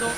今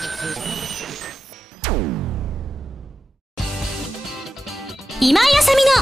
井あさみの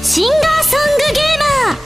シンガーソングゲーマー。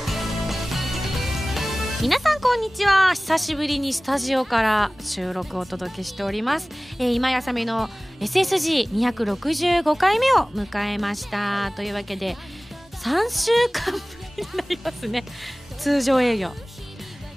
皆さんこんにちは。久しぶりにスタジオから収録をお届けしております、えー、今井あさみの SSG265 回目を迎えました。というわけで3週間ぶりになりますね。通常営業。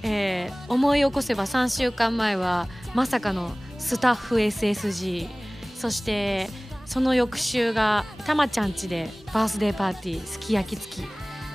えー、思い起こせば3週間前はまさかのスタッフ SSG そしてその翌週がたまちゃん家でバースデーパーティーすき焼き付き。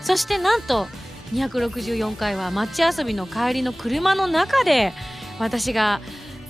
そしてなんと264回は街遊びの帰りの車の中で私が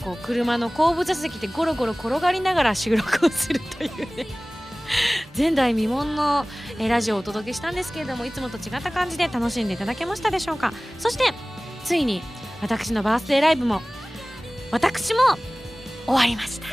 こう車の後部座席でゴロゴロ転がりながら収録をするというね。前代未聞のラジオをお届けしたんですけれどもいつもと違った感じで楽しんでいただけましたでしょうか。そしてついに私のバースデーライブも私も終わりました。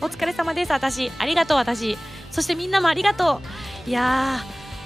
お疲れ様です。私ありがとう私。そしてみんなもありがとう。いや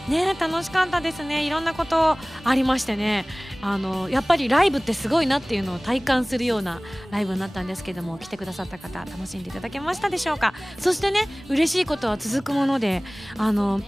ね楽しかったですね。いろんなことありましてね。あのやっぱりライブってすごいなっていうのを体感するようなライブになったんですけども来てくださった方楽しんでいただけましたでしょうか？そしてね嬉しいことは続くものであの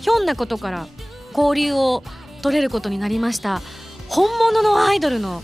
ひょんなことから交流を取れることになりました。本物のアイドルの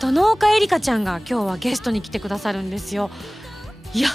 殿岡絵里香ちゃんが今日はゲストに来てくださるんですよ。いや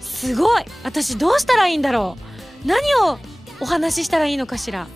すごい。私どうしたらいいんだろう。何をお話ししたらいいのかしら。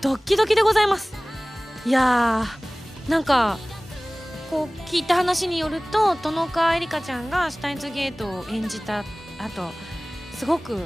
ドッキドキでございます。いやーなんかこう聞いた話によると殿川絵里香ちゃんがシュタインズゲートを演じた後すごく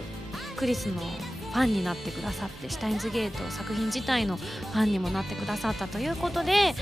クリスのファンになってくださってシュタインズゲート作品自体のファンにもなってくださったということで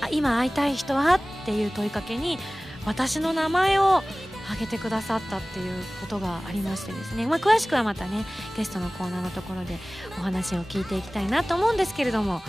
あ今会いたい人はっていう問いかけに私の名前を挙げてくださったっていうことがありましてですね、まあ、詳しくはまたねゲストのコーナーのところでお話を聞いていきたいなと思うんですけれども。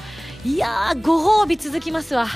いやーご褒美続きますわ。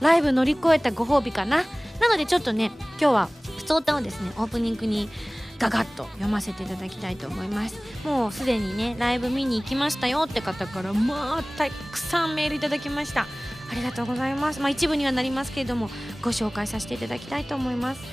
ライブ乗り越えたご褒美かな。なのでちょっとね今日は普通歌をですねオープニングにガガッと読ませていただきたいと思います。もうすでにねライブ見に行きましたよって方からまあたくさんメールいただきました。ありがとうございます。まあ一部にはなりますけれどもご紹介させていただきたいと思います。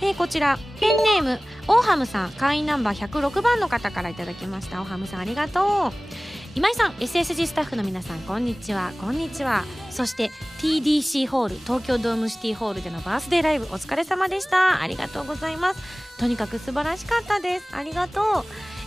えー、こちらペンネームオーハムさん。会員ナンバー106番の方からいただきました。オーハムさんありがとう。今井さん SSG スタッフの皆さんこんにちは。こんにちは。そして TDC ホール東京ドームシティホールでのバースデーライブお疲れ様でした。ありがとうございます。とにかく素晴らしかったです。ありがとう。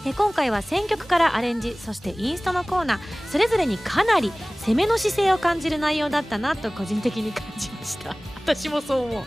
え今回は選曲からアレンジそしてインストのコーナーそれぞれにかなり攻めの姿勢を感じる内容だったなと個人的に感じました。私もそう思う。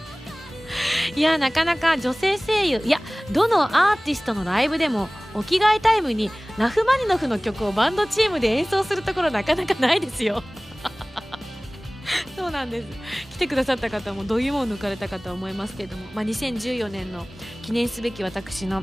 いやなかなか女性声優いやどのアーティストのライブでもお着替えタイムにラフマニノフの曲をバンドチームで演奏するところなかなかないですよ。そうなんです。来てくださった方もどぎもを抜かれたかと思いますけれども、まあ、2014年の記念すべき私の、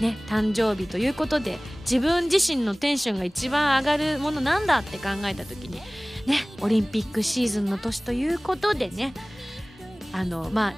ね、誕生日ということで自分自身のテンションが一番上がるものなんだって考えた時に、ね、オリンピックシーズンの年ということでねあのまあ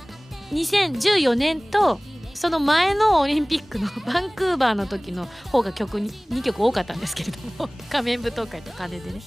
2014年とその前のオリンピックのバンクーバーの時の方が曲に2曲多かったんですけれども 仮面舞踏会と鐘でね。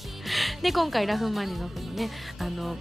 で今回ラフマニノフのねあの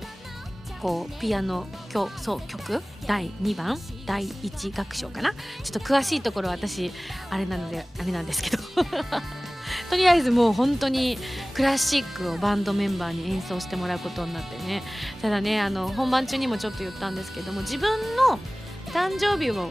こうピアノ競争曲？第2番？第1楽章かな？ちょっと詳しいところ私あれなのであれなんですけど。とりあえずもう本当にクラシックをバンドメンバーに演奏してもらうことになってね。ただねあの本番中にもちょっと言ったんですけども自分の誕生日を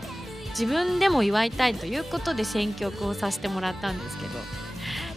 自分でも祝いたいということで選曲をさせてもらったんですけど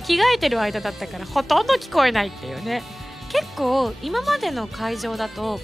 着替えてる間だったからほとんど聞こえないっていうね。結構今までの会場だと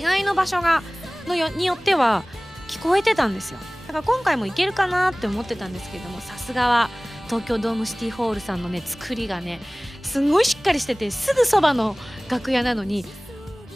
着替えの場所がのよによっては聞こえてたんですよだから今回もいけるかなって思ってたんですけどもさすがは東京ドームシティホールさんのね作りがねすごいしっかりしててすぐそばの楽屋なのに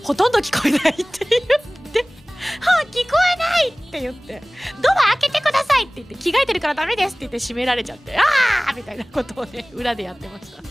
ほとんど聞こえないって言って「はあ聞こえない!」って言って「ドア開けてください!」って言って「着替えてるからダメです!」って言って閉められちゃって「ああ!」みたいなことをね裏でやってました。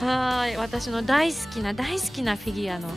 はい。私の大好きな大好きなフィギュアの、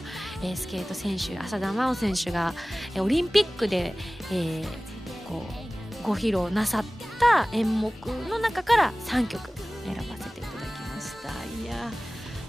えー、スケート選手浅田真央選手が、えー、オリンピックで、えー、こうご披露なさった演目の中から3曲選ばせていただきました。いや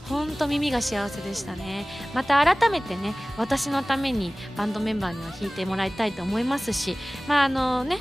本当耳が幸せでしたね。また改めてね私のためにバンドメンバーには弾いてもらいたいと思いますしまああのね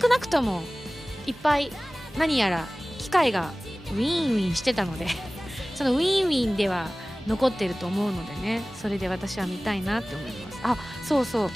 少なくともいっぱい何やら機械がウィンウィンしてたのでそのウィンウィンでは残ってると思うのでねそれで私は見たいなって思います。あそうそう。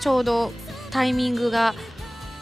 ちょうどタイミングが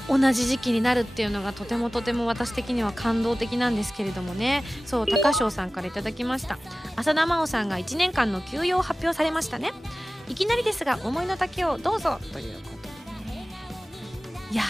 同じ時期になるっていうのがとてもとても私的には感動的なんですけれどもね。そう高翔さんから頂きました。浅田真央さんが1年間の休養を発表されましたね。いきなりですが思いの丈をどうぞということでね。いや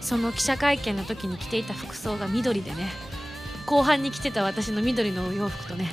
その記者会見の時に着ていた服装が緑でね。後半に着てた私の緑のお洋服とね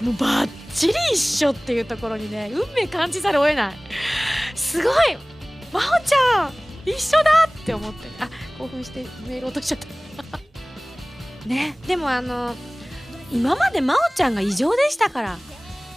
もうバッチリ一緒っていうところにね運命感じざるを得ない。すごい！真央ちゃん一緒だって思って。あ興奮してメール落としちゃった。ね。でもあの今まで真央ちゃんが異常でしたから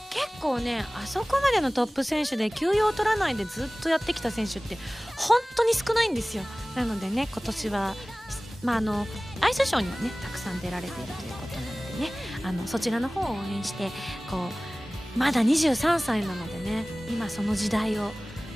結構ねあそこまでのトップ選手で休養を取らないでずっとやってきた選手って本当に少ないんですよ。なのでね今年はまああのアイスショーにはねたくさん出られているということなのでねあのそちらの方を応援してこうまだ23歳なのでね今その時代を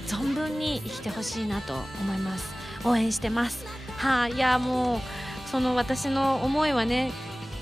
存分に生きてほしいなと思います。応援してます。はあいやもうその私の思いはね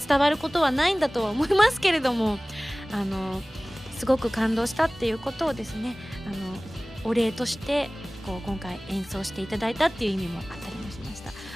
伝わることはないんだとは思いますけれどもあのすごく感動したっていうことをですねあのお礼としてこう今回演奏していただいたっていう意味もあったりもしました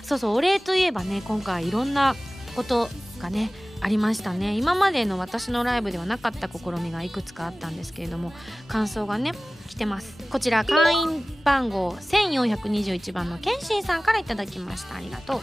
そうそうお礼といえばね今回いろんなことがねありましたね。今までの私のライブではなかった試みがいくつかあったんですけれども感想がね来てます。こちら会員番号1421番のケンシンさんから頂きました。ありがとう。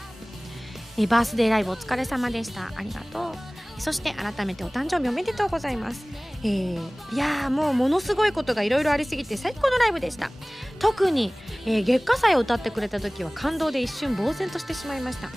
えバースデーライブお疲れ様でした。ありがとう。そして改めてお誕生日おめでとうございます、えー、いやもうものすごいことがいろいろありすぎて最高のライブでした。特に、えー、月下祭を歌ってくれた時は感動で一瞬呆然としてしまいました。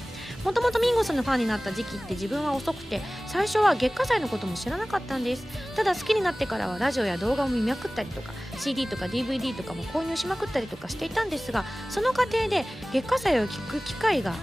もともとミンゴスのファンになった時期って自分は遅くて最初は月下祭のことも知らなかったんです。ただ好きになってからはラジオや動画を見まくったりとか CD とか DVD とかも購入しまくったりとかしていたんですがその過程で月下祭を聴く機会が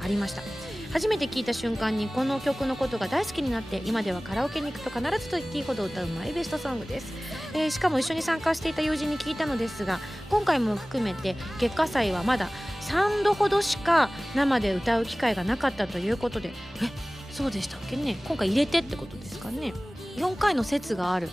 ありました。初めて聞いた瞬間にこの曲のことが大好きになって今ではカラオケに行くと必ずと言っていいほど歌うマイベストソングです、えー、しかも一緒に参加していた友人に聞いたのですが今回も含めて月下祭はまだ3度ほどしか生で歌う機会がなかったということでえそうでしたっけね。今回入れてってことですかね。4回の説がある。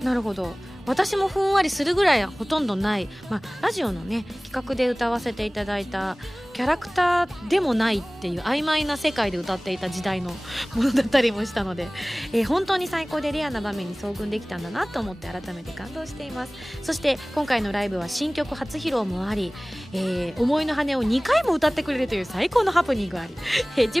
なるほど。私もふんわりするぐらいほとんどない、まあ、ラジオのね企画で歌わせていただいたキャラクターでもないっていう曖昧な世界で歌っていた時代の ものだったりもしたので、えー、本当に最高でレアな場面に遭遇できたんだなと思って改めて感動しています。そして今回のライブは新曲初披露もあり、えー、思いの羽を2回も歌ってくれるという最高のハプニングあり、えー、ジ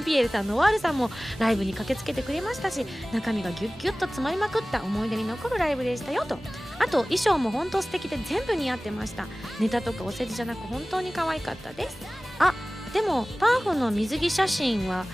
ュピエルさんのワールさんもライブに駆けつけてくれましたし中身がギュッギュッと詰まりまくった思い出に残るライブでしたよと。あと衣装も本当素敵で全部似合ってました。ネタとかお世辞じゃなく本当に可愛かったです。あでもパンフの水着写真は、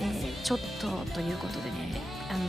えー、ちょっとということでね。あの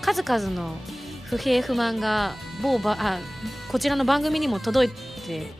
数々の不平不満が某ばあこちらの番組にも届いて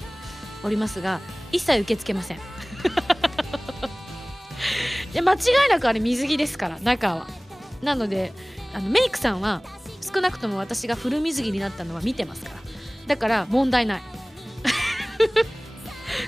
おりますが一切受け付けません。いや間違いなくあれ水着ですから中は。なのであのメイクさんは少なくとも私が古水着になったのは見てますから。だから問題ない。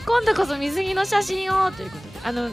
今度こそ水着の写真をということで。あの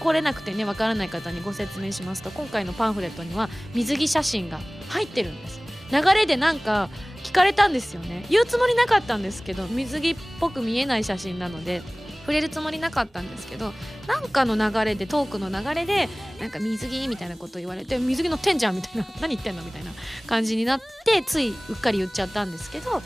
来れなくてねわからない方にご説明しますと今回のパンフレットには水着写真が入ってるんです。流れでなんか聞かれたんですよね。言うつもりなかったんですけど水着っぽく見えない写真なので触れるつもりなかったんですけどなんかの流れでトークの流れでなんか水着みたいなこと言われて水着乗ってんじゃんみたいな 何言ってんのみたいな感じになってついうっかり言っちゃったんですけど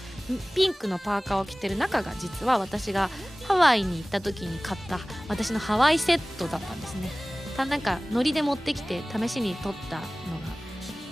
ピンクのパーカーを着てる中が実は私がハワイに行った時に買った私のハワイセットだったんですね。たなんかノリで持ってきて試しに撮ったのが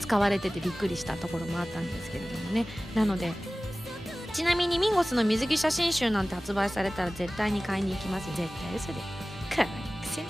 使われててびっくりしたところもあったんですけれどもね。なのでちなみにミンゴスの水着写真集なんて発売されたら絶対に買いに行きます絶対。嘘で。可愛くせ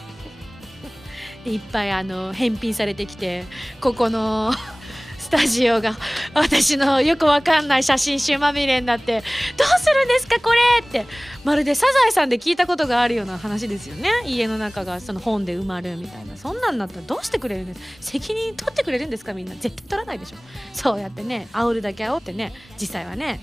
でいっぱいあの返品されてきてここの スタジオが私のよくわかんない写真集まみれになってどうするんですかこれって。まるでサザエさんで聞いたことがあるような話ですよね。家の中がその本で埋まるみたいな。そんなんなったらどうしてくれるんです責任取ってくれるんですかみんな。絶対取らないでしょ。そうやってね煽るだけ煽ってね。実際はね。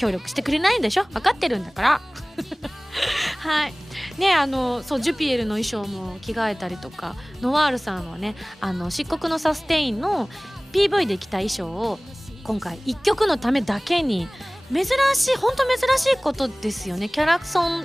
協力してくれないんでしょ？分かってるんだから。はい。ねあのそうジュピエルの衣装も着替えたりとかノワールさんはねあの漆黒のサステインの PV で着た衣装を今回1曲のためだけに珍しい本当珍しいことですよね。キャラソン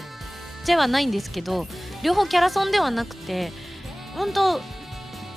ではないんですけど両方キャラソンではなくて本当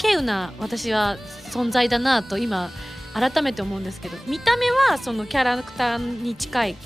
稀有な私は存在だなと今改めて思うんですけど見た目はそのキャラクターに近い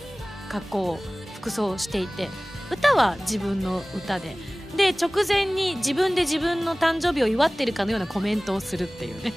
格好服装をしていて歌は自分の歌でで直前に自分で自分の誕生日を祝ってるかのようなコメントをするっていうね。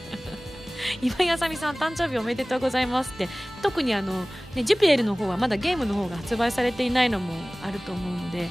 今井あさみさん誕生日おめでとうございますって特にあの、ね、ジュピエルの方はまだゲームの方が発売されていないのもあると思うので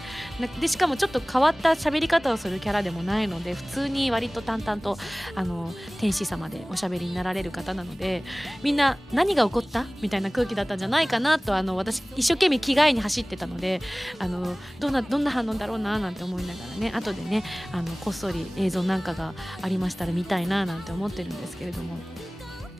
でしかもちょっと変わった喋り方をするキャラでもないので普通に割と淡々とあの天使様でおしゃべりになられる方なのでみんな何が起こったみたいな空気だったんじゃないかなとあの私一生懸命着替えに走ってたのであのどんなどんな反応だろうななんて思いながらね後でねあのこっそり映像なんかがありましたら見たいななんて思ってるんですけれども。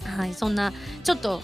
はい、そんなちょっと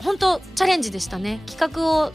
本当チャレンジでしたね。企画を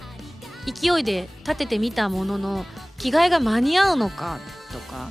勢いで立ててみたものの着替えが間に合うのかとか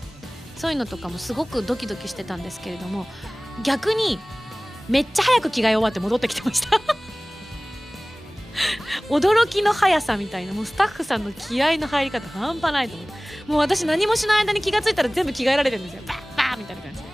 そういうのとかもすごくドキドキしてたんですけれども逆にめっちゃ早く着替え終わって戻ってきてました。驚きの速さみたいなもうスタッフさんの気合の入り方半端ないと思う。もう私何もしない間に気が付いたら全部着替えられてるんですよ。バッバーみたいな感じで。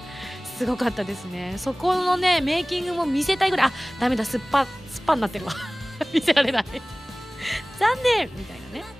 すごかったですね。そこのねメイキングも見せたいぐらいあダメだすっぱすっぱになってるわ。見せられない。残念。みたいなね。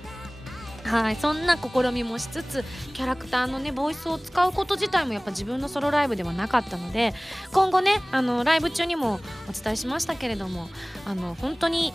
はいそんな試みもしつつキャラクターのねボイスを使うこと自体もやっぱ自分のソロライブではなかったので今後ねあのライブ中にもお伝えしましたけれどもあの本当に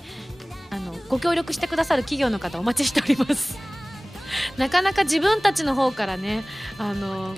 あのご協力してくださる企業の方お待ちしております。なかなか自分たちの方からねあの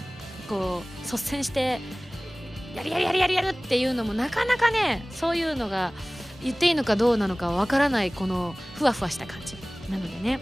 こう率先してやるやるやるやるやるっていうのもなかなかねそういうのが言っていいのかどうなのかわからないこのふわふわした感じ。なのでね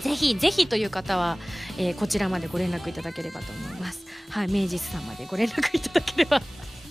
ぜひぜひという方は、えー、こちらまでご連絡いただければと思います。はい明治さんまでご連絡いただければ。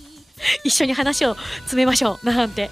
一緒に話を詰めましょう。なんて。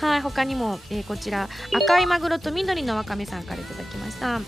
はい他にも、えー、こちら赤いマグロと緑のわかめさんからいただきました。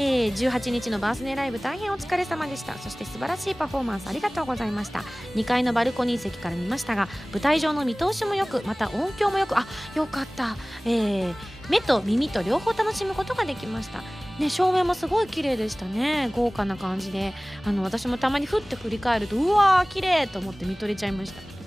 えー、18日のバースデーライブ大変お疲れ様でした。そして素晴らしいパフォーマンスありがとうございました。2階のバルコニー席から見ましたが舞台上の見通しもよくまた音響もよくあよかった、えー、目と耳と両方楽しむことができました。ね、照明もすごい綺麗でしたね。豪華な感じで。あの私もたまにふって振り返るとうわー綺麗と思って見とれちゃいました。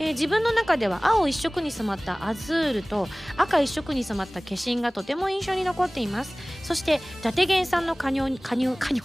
えー、自分の中では青一色に染まったアズールと赤一色に染まった化身がとても印象に残っています。そして伊達源さんの加入加入加入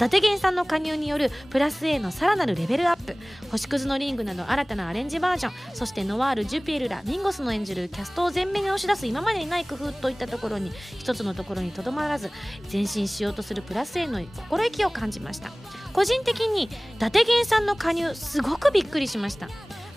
達源さんの加入によるプラス A のさらなるレベルアップ。星屑のリングなど新たなアレンジバージョン。そしてノワールジュピエルらミンゴスの演じるキャストを前面に押し出す今までにない工夫といったところに一つのところにとどまらず前進しようとするプラス A の心意気を感じました。個人的に伊達源さんの加入すごくびっくりしました。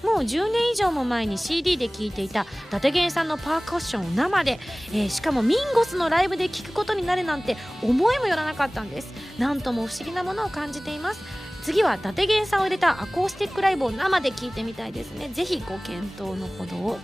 もう10年以上も前に CD で聴いていた伊達源さんのパーカッションを生で、えー、しかもミンゴスのライブで聴くことになるなんて思いもよらなかったんです。なんとも不思議なものを感じています。次は伊達源さんを入れたアコースティックライブを生で聴いてみたいですね。ぜひご検討のほどを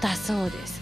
だそうです。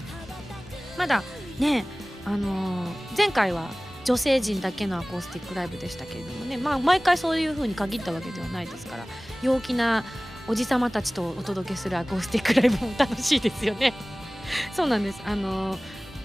まだねあのー、前回は女性陣だけのアコースティックライブでしたけれどもね、まあ、毎回そういう風に限ったわけではないですから陽気なおじさまたちとお届けするアコースティックライブも楽しいですよね。そうなんです。あの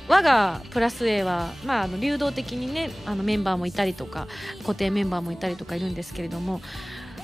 我がプラス A は、まあ、あの流動的にねあのメンバーもいたりとか固定メンバーもいたりとかいるんですけれども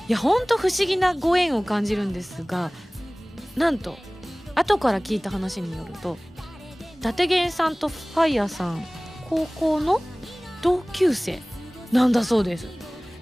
いや本当不思議なご縁を感じるんですがなんと後から聞いた話によると伊達源さんとファイヤーさん高校の同級生なんだそうです。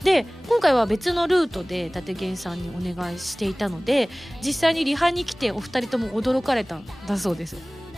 で今回は別のルートで伊達源さんにお願いしていたので実際にリハに来てお二人とも驚かれたんだそうです。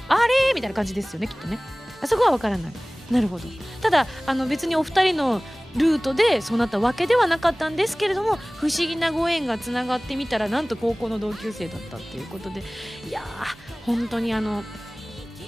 あれみたいな感じですよねきっとね。あそこは分からない。なるほど。ただあの別にお二人のルートでそうなったわけではなかったんですけれども不思議なご縁がつながってみたらなんと高校の同級生だったっていうことでいやー本当にあの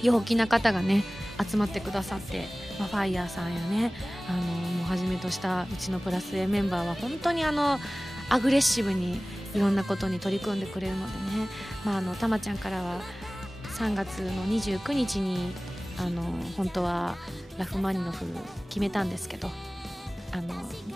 陽気な方がね集まってくださって、まあ、ファイヤーさんやねあのもうはじめとしたうちのプラス A メンバーは本当にあのアグレッシブにいろんなことに取り組んでくれるのでね、まあ、あのたまちゃんからは3月の29日にあの本当はラフマニノフ決めたんですけどあの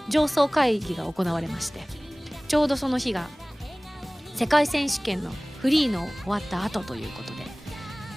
上層会議が行われましてちょうどその日が世界選手権のフリーの終わった後ということで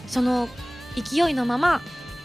その勢いのまま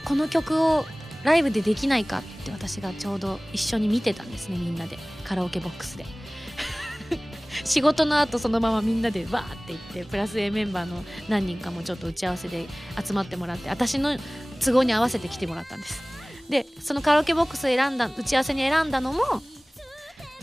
この曲をライブでできないかって私がちょうど一緒に見てたんですねみんなで。カラオケボックスで。仕事の後そのままみんなでわーって言ってプラス A メンバーの何人かもちょっと打ち合わせで集まってもらって私の都合に合わせて来てもらったんです。でそのカラオケボックスを選んだ打ち合わせに選んだのも、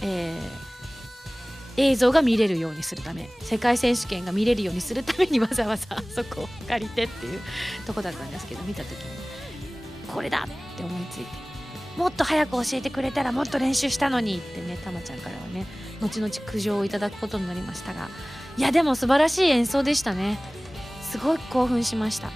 えー、映像が見れるようにするため世界選手権が見れるようにするために わざわざあそこを借りてっていうとこだったんですけど見た時にこれだって思いついて。もっと早く教えてくれたらもっと練習したのにってねたまちゃんからはね後々苦情をいただくことになりましたが。いやでも素晴らしい演奏でしたね。すごい興奮しました。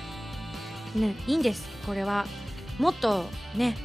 ねいいんです。これは。もっとね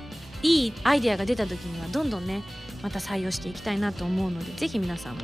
いいアイデアが出た時にはどんどんねまた採用していきたいなと思うのでぜひ皆さんも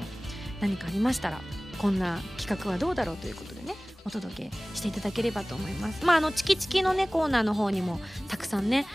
何かありましたらこんな企画はどうだろうということでねお届けしていただければと思います。まあ、あのチキチキのねコーナーの方にもたくさんね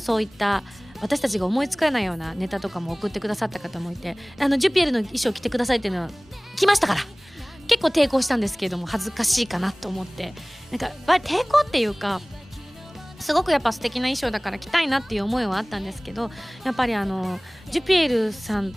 そういった私たちが思いつかないようなネタとかも送ってくださった方もいてあのジュピエルの衣装着てくださいっていうのは来ましたから結構抵抗したんですけれども恥ずかしいかなと思ってなんか抵抗っていうかすごくやっぱ素敵な衣装だから着たいなっていう思いはあったんですけどやっぱりあのジュピエルさん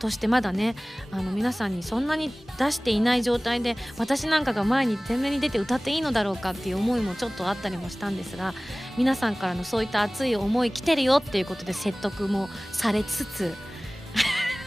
としてまだねあの皆さんにそんなに出していない状態で私なんかが前に前面に出て歌っていいのだろうかっていう思いもちょっとあったりもしたんですが皆さんからのそういった熱い思い来てるよっていうことで説得もされつつ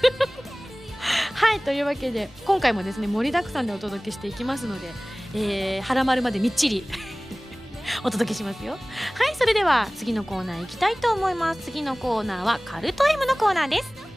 はいというわけで今回もですね盛りだくさんでお届けしていきますので、えー、腹丸までみっちり お届けしますよ。はいそれでは次のコーナー行きたいと思います。次のコーナーはカルト M のコーナーです。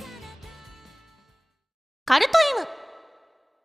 カルト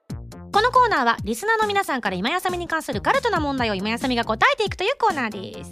M このコーナーはリスナーの皆さんから今やさみに関するカルトな問題を今やさみが答えていくというコーナーです、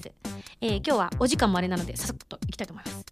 えー、今日はお時間もあれなのでささっといきたいと思います。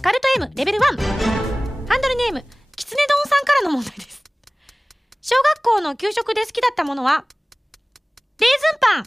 カルト M レベル1ハンドルネームきつね丼さんからの問題です。小学校の給食で好きだったものはレーズンパン。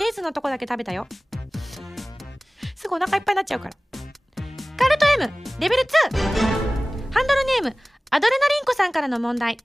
レーズンのとこだけ食べたよ。すぐお腹いっぱいになっちゃうから。カルト M レベル2ハンドルネームアドレナリンコさんからの問題。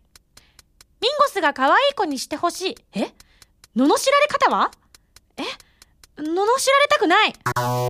ミンゴスが可愛い子にしてほしい。え？罵られ方は？え？罵られたくない。カ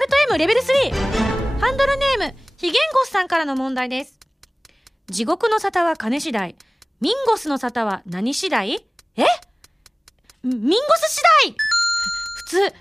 ルト M レベル3ハンドルネームヒゲンゴスさんからの問題です。地獄の沙汰は金次第。ミンゴスの沙汰は何次第？え？ミンゴス次第！普通。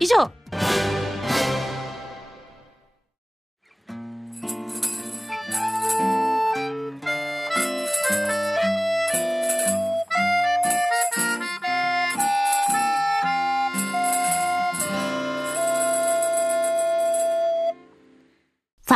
以上。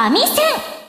ァミセン。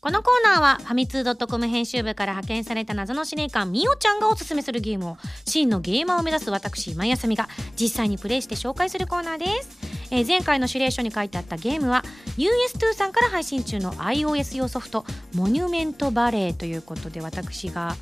このコーナーはファミツー .com 編集部から派遣された謎の司令官みおちゃんがおすすめするゲームを真のゲーマーを目指す私今井あさみが実際にプレイして紹介するコーナーです、えー、前回の指令書に書いてあったゲームは US2 さんから配信中の iOS 用ソフトモニュメントバレーということで私が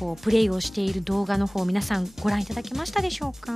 こうプレイをしている動画の方皆さんご覧いただきましたでしょうか？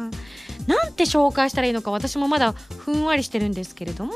なんて紹介したらいいのか私もまだふんわりしてるんですけれども、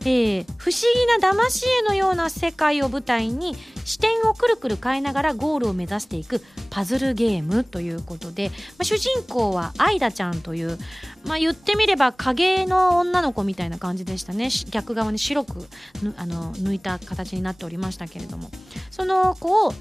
えー、不思議な騙し絵のような世界を舞台に視点をくるくる変えながらゴールを目指していくパズルゲームということで、まあ、主人公はアイダちゃんという、まあ、言ってみれば影の女の子みたいな感じでしたね。逆側に白くあの抜いた形になっておりましたけれども。その子を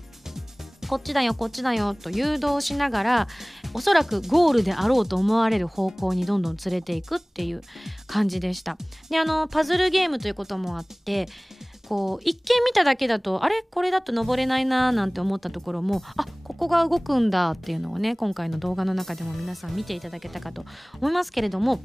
こっちだよこっちだよと誘導しながらおそらくゴールであろうと思われる方向にどんどん連れていくっていう感じでした。であのパズルゲームということもあってこう一見見ただけだとあれ？これだと登れないなーなんて思ったところもあここが動くんだっていうのをね今回の動画の中でも皆さん見ていただけたかと思いますけれども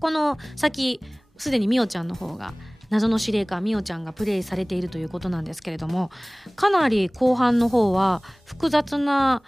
この先すでにみおちゃんの方が謎の司令官みおちゃんがプレイされているということなんですけれどもかなり後半の方は複雑な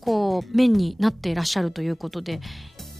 こう面になっていらっしゃるということで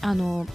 あの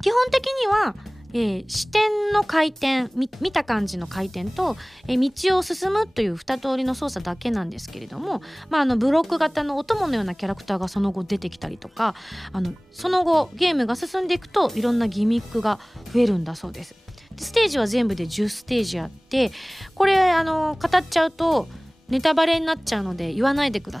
基本的には、えー、視点の回転見た感じの回転と、えー、道を進むという2通りの操作だけなんですけれども、まあ、あのブロック型のお供のようなキャラクターがその後出てきたりとかあのその後ゲームが進んでいくといろんなギミックが増えるんだそうです。ステージは全部で10ステージあってこれあの語っちゃうとネタバレになっちゃうので言わないでくだ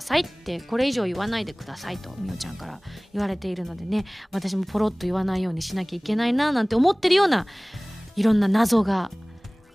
さいってこれ以上言わないでくださいとみおちゃんから言われているのでね私もポロッと言わないようにしなきゃいけないななんて思ってるようないろんな謎が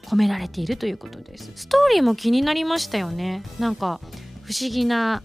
込められているということです。ストーリーも気になりましたよね。なんか不思議な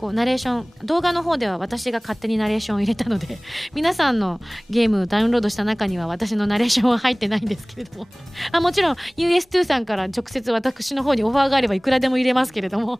こうナレーション動画の方では私が勝手にナレーションを入れたので 皆さんのゲームをダウンロードした中には私のナレーションは入ってないんですけれども あもちろん US2 さんから直接私の方にオファーがあればいくらでも入れますけれども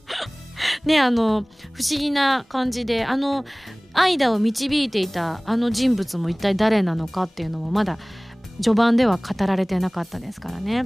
ねあの不思議な感じであの間を導いていたあの人物も一体誰なのかっていうのもまだ序盤では語られてなかったですからね。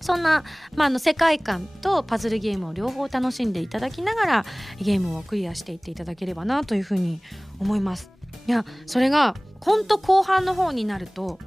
そんな、まあ、の世界観とパズルゲームを両方楽しんでいただきながらゲームをクリアしていっていただければなというふうに思います。いやそれがほんと後半の方になると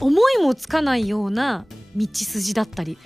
思いもつかないような道筋だったり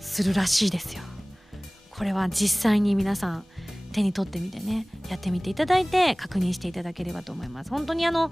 するらしいですよ。これは実際に皆さん手に取ってみてねやってみていただいて確認していただければと思います。本当にあの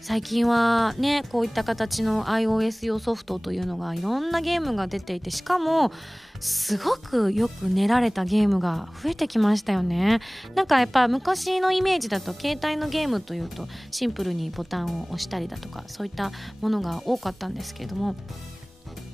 最近はねこういった形の iOS 用ソフトというのがいろんなゲームが出ていてしかもすごくよく練られたゲームが増えてきましたよね。なんかやっぱ昔のイメージだと携帯のゲームというとシンプルにボタンを押したりだとかそういったものが多かったんですけれども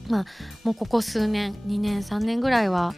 まあもうここ数年2年3年ぐらいは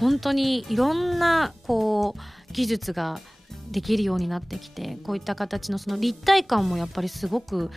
本当にいろんなこう技術ができるようになってきてこういった形のその立体感もやっぱりすごく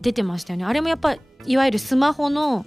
出てましたよね。あれもやっぱいわゆるスマホの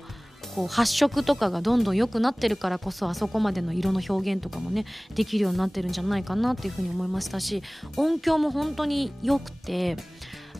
こう発色とかがどんどん良くなってるからこそあそこまでの色の表現とかもねできるようになってるんじゃないかなっていうふうに思いましたし音響も本当に良くて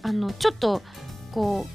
あのちょっとこ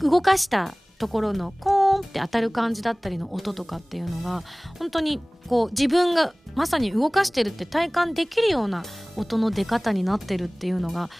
う動かしたところのコーンって当たる感じだったりの音とかっていうのが本当にこう自分がまさに動かしてるって体感できるような音の出方になってるっていうのが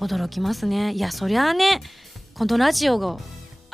驚きますね。いやそりゃあねこのラジオが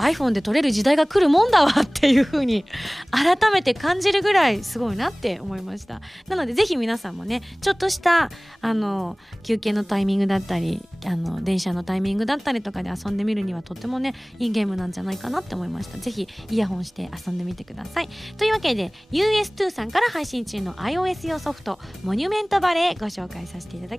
iPhone で撮れる時代が来るもんだわっていう風に改めて感じるぐらいすごいなって思いました。なのでぜひ皆さんもねちょっとしたあの休憩のタイミングだったりあの電車のタイミングだったりとかで遊んでみるにはとってもねいいゲームなんじゃないかなって思いました。ぜひイヤホンして遊んでみてください。というわけで US2 さんから配信中の iOS 用ソフトモニュメントバレーご紹介させていただ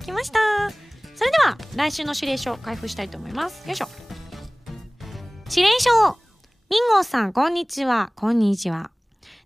きました。それでは来週の指令書開封したいと思います。よいしょ。指令書ミンゴさん、こんにちは。こんにちは。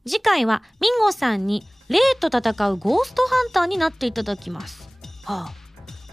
次回は、ミンゴさんに、霊と戦うゴーストハンターになっていただきます。はあ。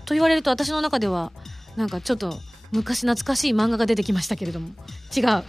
と言われると私の中では、なんかちょっと昔懐かしい漫画が出てきましたけれども。違う。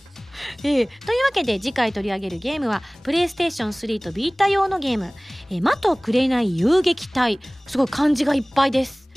えー、というわけで次回取り上げるゲームはプレイステーション3とビータ用のゲーム「えー、魔と紅遊撃隊」すごい漢字がいっぱいです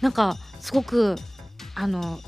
なんかすごくあの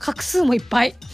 画数もいっぱい。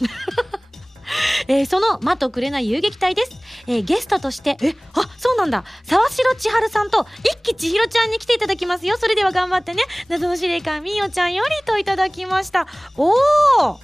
えー、その「魔と紅遊撃隊」です、えー、ゲストとして。えあそうなんだ。沢城千春さんと一木千尋ちゃんに来ていただきますよ。それでは頑張ってね。謎の司令官みよちゃんよりといただきました。おお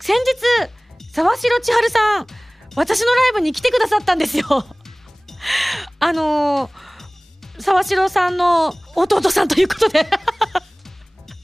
先日沢城千春さん私のライブに来てくださったんですよ。あのー、沢城さんの弟さんということで。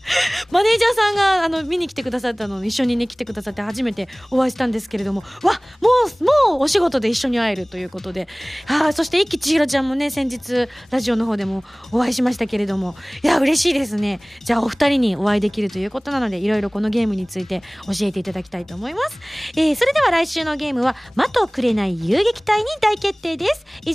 マネージャーさんがあの見に来てくださったのを一緒にね来てくださって初めてお会いしたんですけれどもわもうもうお仕事で一緒に会えるということで。はあそして一木千尋ちゃんもね先日ラジオの方でもお会いしましたけれども。いや嬉しいですね。じゃあお二人にお会いできるということなのでいろいろこのゲームについて教えていただきたいと思います、えー、それでは来週のゲームは「魔とくれない遊撃隊」に大決定です。以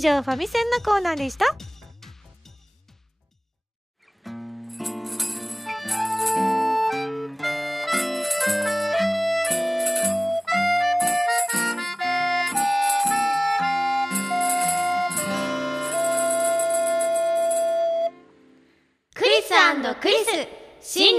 上ファミセンのコーナーでした。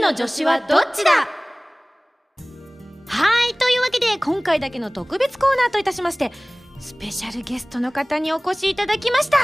の女子はどっちだ？はいというわけで今回だけの特別コーナーといたしましてスペシャルゲストの方にお越しいただきました。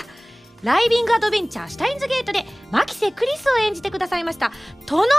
ライビングアドベンチャーシュタインズゲートで牧瀬クリスを演じてくださいました殿岡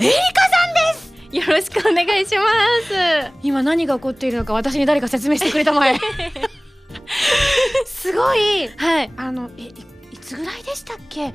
エリカさんです。よろしくお願いします。今何が起こっているのか私に誰か説明してくれたまえ。すごい。はい。あのえいいつぐらいでしたっけ？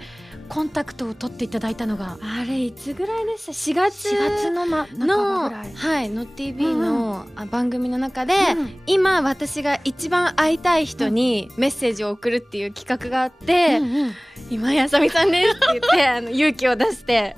コンタクトを取っていただいたのが。あれいつぐらいでした？4月。4月の、ま、のはい。の TV の、あ番組の中で、うん今私が一番会いたい人にメッセージを送るっていう企画があって、うんうん。今井あさみさんですって言って あの勇気を出して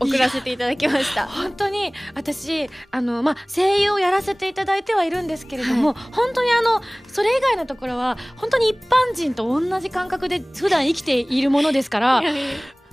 送らせていただきました。本当に私あの、まあ、声優をやらせていただいてはいるんですけれども、本当にあのそれ以外のところは本当に一般人と同じ感覚で普段生きているものですから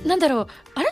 なんだろう。あれ？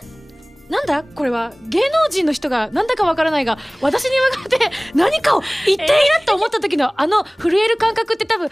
なんだ？これは芸能人の人がなんだかわからないが私に向かって何かを言っていると思った時のあの震える感覚って多分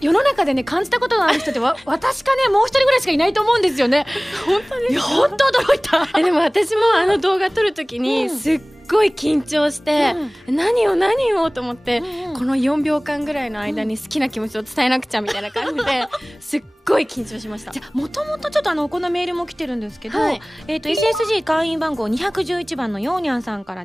世の中でね感じたことのある人ってわ 私かねもう一人ぐらいしかいないと思うんですよね。本当ですいや本当驚いた。えでも私もあの動画撮るときにうん。すっごい緊張して、何を何をと思って、うんうん。この4秒間ぐらいの間に好きな気持ちを伝えなくちゃみたいな感じで すっごい緊張しました。じゃもともとちょっとあのこのメールも来てるんですけど、はい。えっ、と SSG 会員番号211番のヨーニャンさんから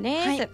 です、はい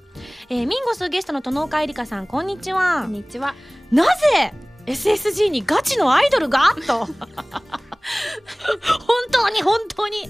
えーミンゴスゲストの殿岡えりかさんこんにちはこんにちはなぜ SSG にガチのアイドルが？と。本当に本当に、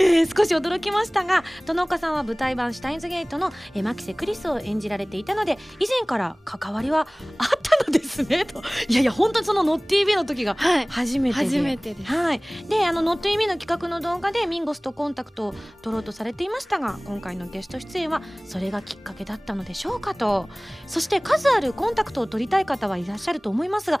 えー少し驚きましたが殿岡さんは舞台版「シュタインズゲートの」えー牧瀬クリスを演じられていたので以前から関わりはあったのですね。と。いやいや本当にその「NotTV」の時がはい。初めてで。初めてです。はい、であの「NotTV」の企画の動画でミンゴスとコンタクトを取ろうとされていましたが今回のゲスト出演はそれがきっかけだったのでしょうかと。そして数あるコンタクトを取りたい方はいらっしゃると思いますが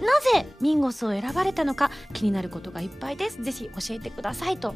なぜミンゴスを選ばれたのか気になることがいっぱいです。ぜひ教えてくださいと。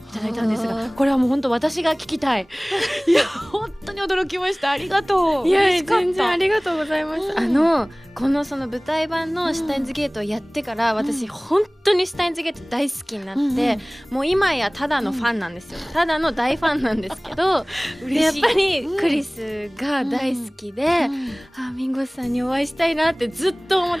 いただいたんですがはあこれはもう本当私が聞きたい。いや本当に驚きました。ありがとう。いや全然ありがとうございます、うん。あのこのその舞台版のシュタインズゲートをやってから、うん。私本当にシュタインズゲート大好きになって、うんうん。もう今やただのファンなんですよ、ただの大ファンなんですけど で嬉しい。やっぱりうんクリスが大好きで、うん。あミンゴスさんにお会いしたいなってずっと思っ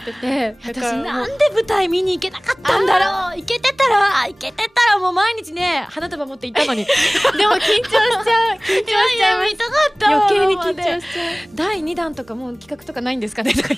てて。私なんで舞台見に行けなかったんだろう。行けてたら行けてたらもう毎日ね花束持って行ったのに。でも緊張しちゃう緊張しちゃいます。見たかった余計に緊張しちゃ第2弾とかもう企画とかないんですかねとか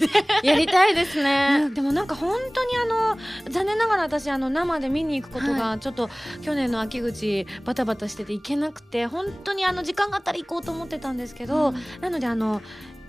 やりたいですうねんでもなんか本当にあの残念ながら私あの生で見に行くことがちょっと去年の秋口バタバタしてて行けなくて本当にあの時間があったら行こうと思ってたんですけど、うん。なのであの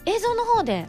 映像の方で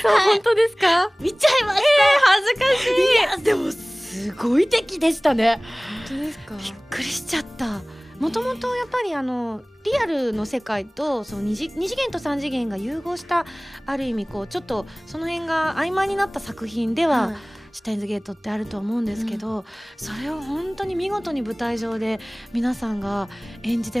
そう本当ですか？見ちゃいました、恥ずかしい。いやでもすごい敵でしたね。本当ですか？びっくりしちゃった。もともとやっぱりあのリアルの世界とその 2, 次二次元と3次元が融合したある意味こうちょっとその辺が曖昧になった作品では、はい。シュタインズゲートってあると思うんですけど、それを本当に見事に舞台上で皆さんが演じて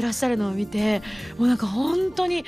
らっしゃるのを見てもうなんか本当に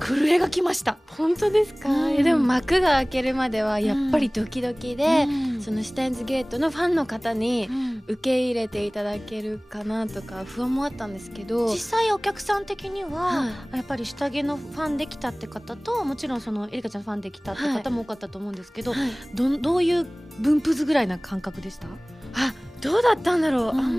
震えがきました。本当ですか、うん。えでも幕が開けるまではやっぱりドキドキで、うん。そのシュタインズゲートのファンの方にうん。受け入れていただけるかなとか不安もあったんですけど実際お客さん的には、はやっぱり下着のファンできたって方ともちろんそのエリカちゃんファンできたって方も多かったと思うんですけど、はい。どんどういう分布図ぐらいな感覚でした？あどうだったんだろう、うん。あん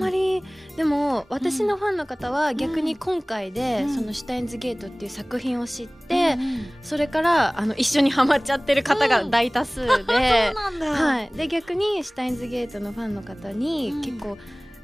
まりでも私のファンの方は逆に今回で、うん。その「シュタインズゲート」っていう作品を知って、うんそれからあの一緒にハマっちゃってる方が大多数で、はい、で逆に「シュタインズゲート」のファンの方にうん。結構、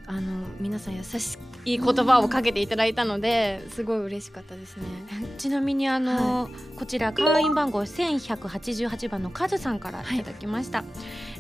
あの皆さん優しい言葉をかけていただいたので、すごい嬉しかったですね。ちなみにあの、こちら会員番号1188番のカズさんからいただきました、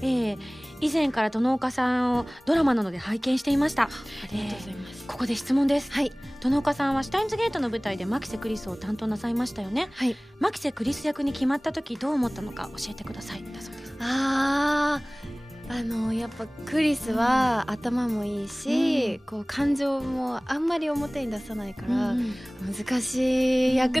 えー以前から殿岡さんをドラマなどで拝見していました。ありがとうございます。ここで質問です。はい、殿岡さんはシュタインズゲートの舞台でマキセ・クリスを担当なさいましたよね。はい、マキセ・クリス役に決まった時どう思ったのか教えてください。だそうですあー。あのやっぱクリスは頭もいいし、うん。こう感情もあんまり表に出さないから、うん難しい役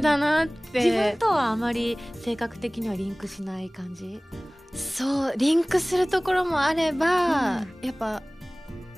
だなって、自分とはあまり性格的にはリンクしない感じ？そうリンクするところもあれば、うん。やっぱ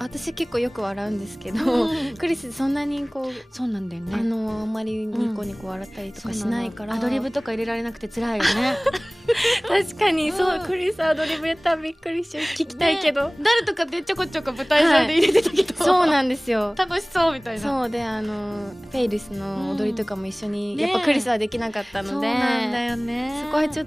私結構よく笑うんですけど、うん。クリスそんなにこう、そうなんだよね。あのあんまりニコニコ笑ったりとかしないから、アドリブとか入れられなくて辛いよね。確かにそう、うんクリスアドリブやったらびっくりしちゃう聞きたいけど、ね。誰とかでちょこちょこ舞台上で入れてたけど、そうなんですよ。楽しそうみたいな。そうであのフェイルスの踊りとかも一緒に、やっぱクリスはできなかったそうので、なんだよね。そこはちょっ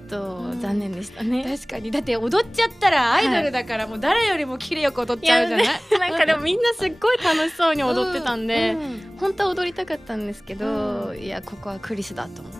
と残念でした。ね、確かに。だって踊っちゃったらアイドルだからもう誰よりも綺麗よく踊っちゃうじゃない、いなんかでもみんなすっごい楽しそうに踊ってたんで、うん。本当は踊りたかったんですけど、ういやここはクリスだと思って、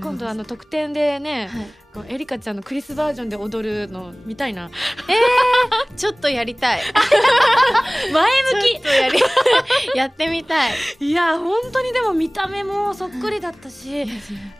今度あの特典でね、はい。エリカちゃんのクリスバージョンで踊るの見たいな。ちょっとやりたい。前ちょっとやり やってみたい。いや本当にでも見た目もそっくりだったし、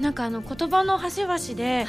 なんかあの言葉の端々で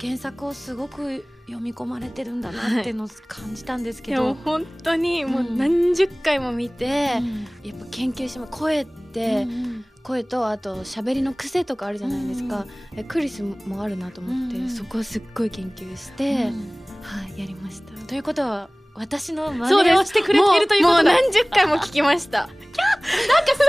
原作をすごく読み込まれてるんだなっていうのを感じたんですけど、でも本当にもううん何十回も見て、うん。やっぱ研究しても声って、うん声とあと喋りの癖とかあるじゃないですか、えクリスもあるなと思って、うん。そこはすっごい研究して、うん。はいやりました。ということは私の真似をしてくれてるということだもう何十回も聞きました。なんかそう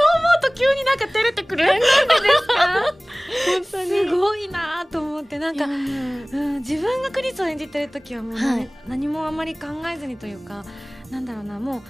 思うと急になんか照れてくるなんでですか？本当に。すごいなと思ってなんか、うんうん、自分がクリスを演じてる時はもう、はい。何もあまり考えずにというかなんだろうなもう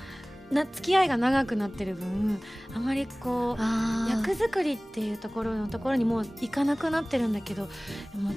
な付き合いが長くなってる分あまりこう役作りっていうところのところにもう行かなくなってるんだけどもう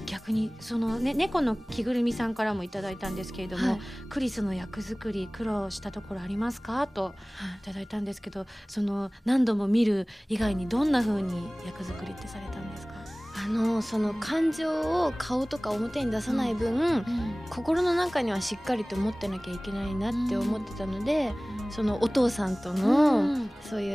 逆にその、ね、猫の着ぐるみさんからもいただいたんですけれども、はい。クリスの役作り苦労したところありますか？といただいたんですけどその何度も見る以外にどんな風に役作りってされたんですか、あのその感情を顔とか表に出さない分、心の中にはしっかりと持ってなきゃいけないなって思ってたので、そのお父さんとの、うん。そうい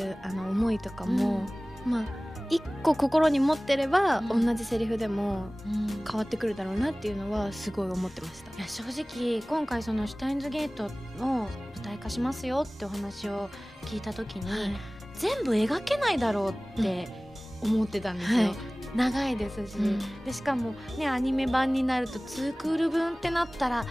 うあの思いとかも、まあ一個心に持ってれば、うん。同じセリフでもうん。変わってくるだろうなっていうのはすごい思ってました。いや正直今回その「シュタインズゲート」を舞台化しますよってお話を聞いた時に、全部描けないだろうって思ってたんですよ。はい長いですし、うん。でしかもねアニメ版になると2クール分ってなったら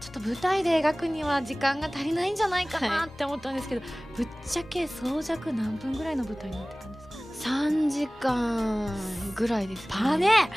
ちょっと舞台で描くには時間が足りないんじゃないかなって思ったんですけど、ぶっちゃけ総尺何分ぐらいの舞台になってたんですか？3時間ぐらいですかパネ！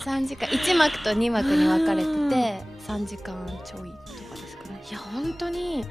3時間。1幕と2幕に分かれてうん。て3時間ちょいとかですかね。いや本当に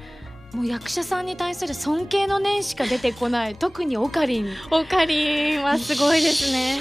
もう役者さんに対する尊敬の念しか出てこない。特にオカリン。オカリンはすごいですね。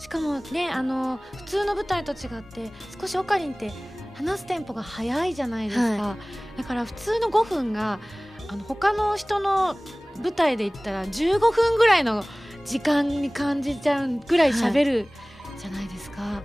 しかもねあの普通の舞台と違って少しオカリンって話すテンポが速いじゃないですか、はだから普通の5分があの他の人の舞台で言ったら15分ぐらいの時間に感じちゃうぐらい喋るじゃないですか、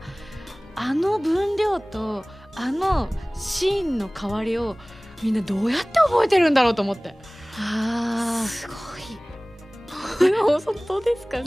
あの分量とあのシーンの変わりをみんなどうやって覚えてるんだろうと思って。あすごい。あ 本当ですかうん。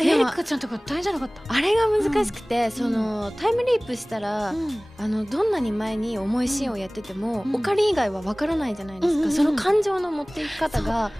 エリカちゃんとか大変じゃなかった？あれが難しくて、そのタイムリープしたら、うん。あのどんなに前に重いシーンをやってても、うん。オカリン以外はわからないじゃないですか、うんうんうん。その感情の持っていき方がね。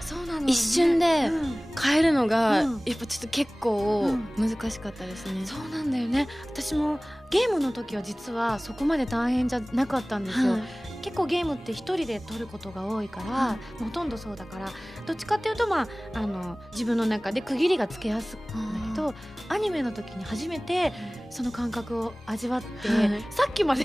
一瞬でうん。変えるのが、うん。やっぱちょっと結構難しかったですね、そうなんだよね。私もゲームの時は実はそこまで大変じゃなかったんですよ、はい。結構ゲームって一人で撮ることが多いから、はほとんどそうだからどっちかっていうとまああの自分の中で区切りがつけやすいんだけどアニメの時に初めてその感覚を味わって、はい。さっきまで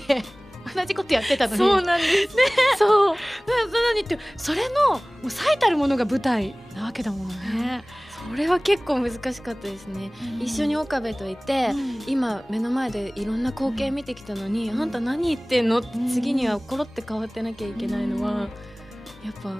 同じことやってたのに。そうなんです。ね。そう。ななのにってそれのもう最たるものが舞台なわけだものね、それは結構難しかったですね、一緒に岡部といて、うん。今目の前でいろんな光景見てきたのに、うん。あんた何言ってんの？ってうん。次にはコロって変わってなきゃいけないのは、うん。やっぱ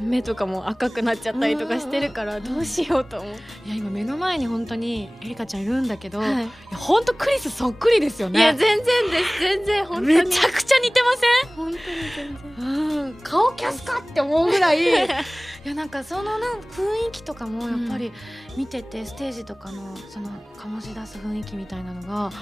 目とかも赤くなっちゃったりとかしてるからんどうしようと思って、いや今目の前に本当にエリカちゃんいるんだけど、いはい。や本当クリスそっくりですよね。いや全然です。全然本当に。めちゃくちゃ似てま本当に全然。せんうん。顔キャスかって思うぐらい。いやなんかそのなん雰囲気とかもやっぱり見てて、ステージとかのその醸し出す雰囲気みたいなのが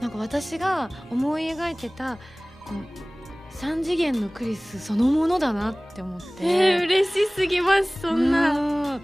なんか私が思い描いてたこう三次元のクリスそのものだなって思って、えー、嬉しすぎますそんな、うん。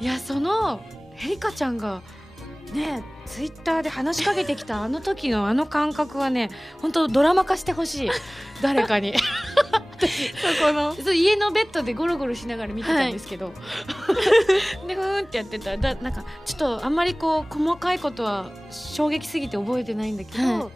いやそのエリカちゃんがねツイッターで話しかけてきたあの時のあの感覚はね本当ドラマ化してほしい。誰かに。この。そう家のベッドでゴロゴロしながら見てたんですけど、でふーんってやってた。らだなんかちょっとあんまりこう細かいことは衝撃すぎて覚えてないんだけど、はい。なんか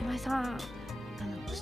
今井さん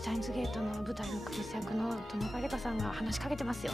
ュタインズゲートの舞台のクリス役の田中理香さんが話しかけてますよ。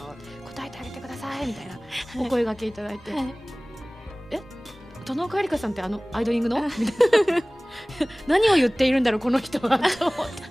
答えてあげてくださいみたいな。お声掛けいただいて、はい。田中理香さんってあのアイドリングの？何を言っているんだろうこの人は。と思って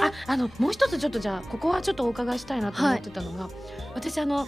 ああのもう一つちょっとじゃあここはちょっとお伺いしたいなと思ってたのが、私あの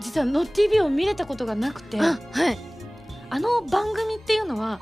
実は「ノッ TV」を見れたことがなくてああはい。の番組っていうのは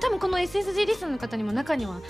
多分この SSG リスナーの方にも中には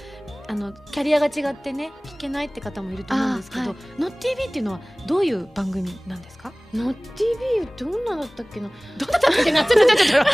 あのキャリアが違ってね聞けないって方もいると思うんですけどあは「ノッ TV」っていうのはどういう番組なんですか？ノッ TV どんなだったっけな？どんなだったっけな？ちょっとちょっと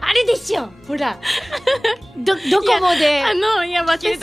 あれでしょ。ほら。どどこまで。あのいや私の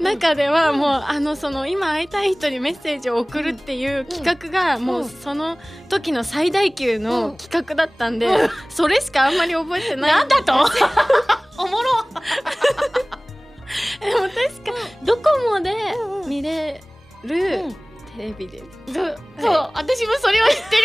中ではもうあのその今会いたい人にメッセージを送るっていう企画がもうその時の最大級の企画だったんで、それしかあんまり覚えてない。なんだと？おもろ。でも確かドコモで見れるうん。テレビで。す、そう、そう。私もそれを知ってる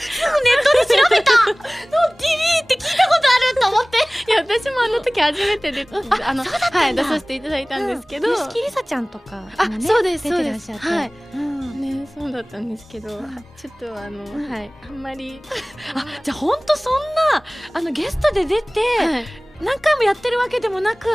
すぐネットで調べた。の TV って聞いたことあると思って。いや私もあの時初めてで、あのはい出させていただいたんですけど、吉木りさちゃんとかねそうです出そうですてらっしゃって。はい。うん。ねそうだったんですけど、うんちょっとあの、んはいあんまり、あじゃあ本当そんなあのゲストで出て、はい、何回もやってるわけでもなく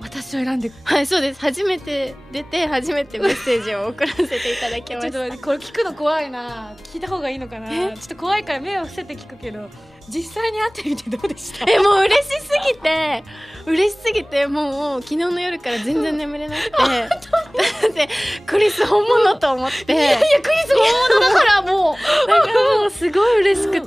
私を選んで。はい、そうです。初めて出て初めてメッセージを送らせていただきま ちょっしたとこれ聞くの怖いな。聞いた方がいいのかな。え？ちょっと怖いから目を伏せて聞くけど実際に会ってみてどうでした？えもう嬉しすぎて嬉しすぎてもう昨日の夜から全然眠れなくて、だってクリス本物と思って。いやいやクリス本物だからもう。だからもうすごい嬉しく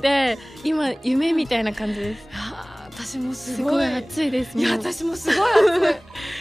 て、今夢みたいな感じです私もすすごい。ごい熱いですいや私もすごい熱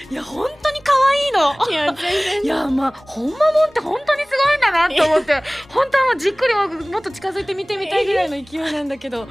い。いや本当に可愛いの。いや全然。いやまあ本間もんって本当にすごいんだなと思って。本当はもうじっくりもっと近づいて見てみたいぐらいの勢いなんだけど。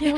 いや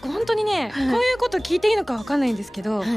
本当にね、はい。こういうこと聞いていいのかわかんないんですけど、はい。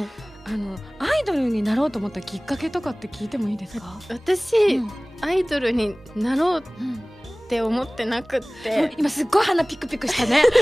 あのアイドルになろうと思ったきっかけとかって聞いてもいいですか、私、うん。アイドルになろううんって思ってなくって。今すっごい鼻ピクピクしたね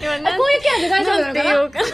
今あこういうキャラで大丈夫なのかな？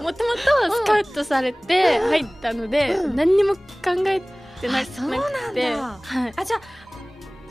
もともとスカウトされて入ったので、うん。何にも考えてな,、あそうなんだ。くて、はい。あじゃあ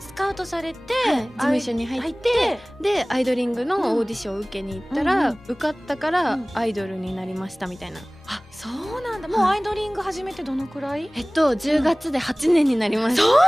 スカウトされて、はい。事務所に入ってでアイドリングのオーディションを受けに行ったら、うんうん。受かったからうん。アイドルになりましたみたいな、あそうなんだ。もうアイドリング始めてどのくらい、えっと10月で8年になりました、そんなに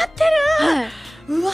やってる？はい。うわ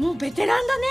もうベテランだね。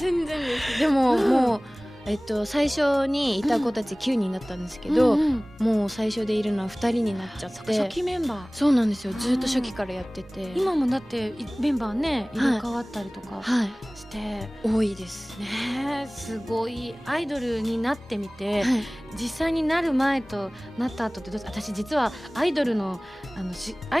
全然です。でも、うん。もうえっと最初にいた子たち9人だったんですけど、うんうん。もう最初でいるのは2人になっちゃっそっか初て期メンバー。そうなんですよ。ずっとうん初期からやってて。今もだっていメンバーね入はい。れ替わったりとかはい。して、ね多いですえすごいアイドルになってみて、はい。実際になる前となった後ってどう私実はアイドルのあのしア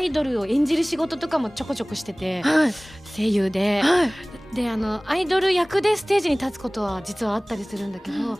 イドルを演じる仕事とかもちょこちょこしててはい。声優で。はいであのアイドル役でステージに立つことは実はあったりするんだけど、うん。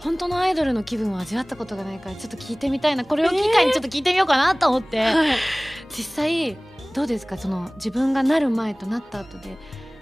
本当のアイドルの気分を味わったことがないからちょっと聞いてみたいなこれを機会にちょっと聞いてみようかなと思って、はい。実際どうですか？その自分がなる前となった後で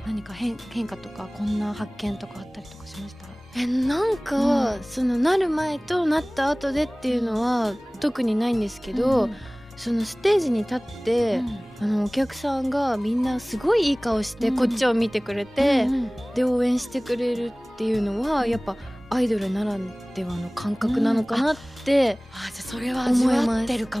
何か変変化とかこんな発見とかあったりとかしました？えなんか、うん。そのなる前となった後でっていうのは特にないんですけど、うんそのステージに立って、あのお客さんがみんなすごいいい顔してうん。こっちを見てくれて、うんうん。で応援してくれるっていうのはやっぱアイドルならではの感覚なのかなって、あじゃあそれは味わってるか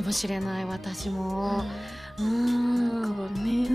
もしれない私も。うなんんかね、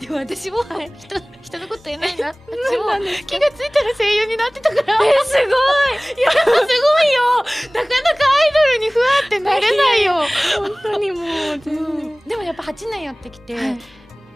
でも私も人人のこと言えないな。私も気がついたら声優になってたから。えすい。やすごいよ。なかなかアイドルにふわってなれないよ、ご い本当にもううん。でもやっぱ8年やってきて、はい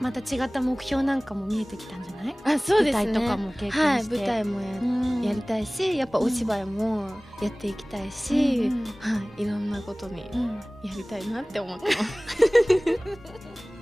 また違った目標なんかも見えてきたんじゃない？あそうですね。舞台とかも経験して。はい舞台もや,、うん。やりたいしやっぱお芝居もやっていきたいし、うんうんはい、いろんなことにうん。やりたいなって思ってます。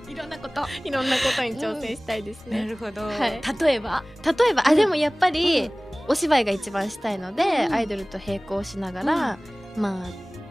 いろんなこと。いろんなことに挑戦したいですね、るほど。はい。例えば？例えばあでもやっぱり、お芝居が一番したいので、うん。アイドルと並行しながら、まあ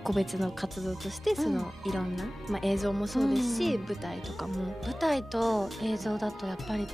個別の活動としてその、いろんな、まあ、映像もそうですし、うん。舞台とかも。舞台と映像だとやっぱり違っ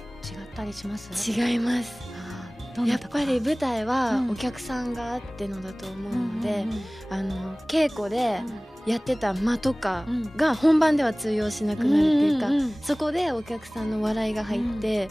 たりします？違います。やっぱり舞台はうん。お客さんがあってのだと思ううんので、あの稽古でうん。やってた間とかうん。が本番では通用しなくなるっていうか、んんん。そこでお客さんの笑いが入って、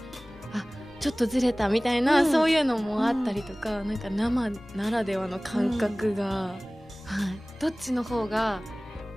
あちょっとずれたみたいな、うん。そういうのもあったりとか、なんか生ならではの感覚が、はい、どっちの方が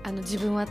あの自分は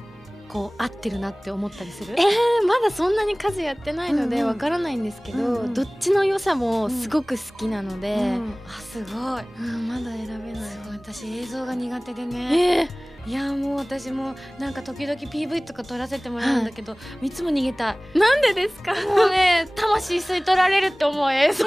こう合ってるなって思ったりする？えーまだそんなに数やってないのでうんうん。わからないんですけど、うんうん。どっちの良さもすごく好きなので、うん。あすごい。うんまだ選べない。私映像が苦手でね。えー。いやもう私もなんか時々 PV とか撮らせてもらうんだけど、い、つも逃げたい。なんでですか？もうね魂吸い取られるって思う映像。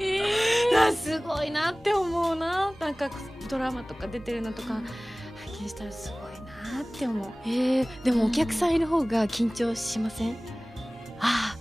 えあ すごいなって思うな。なんかドラマとか出てるのとか拝見したらすごいなって思う。えーでもお客さんいる方が緊張しません、あ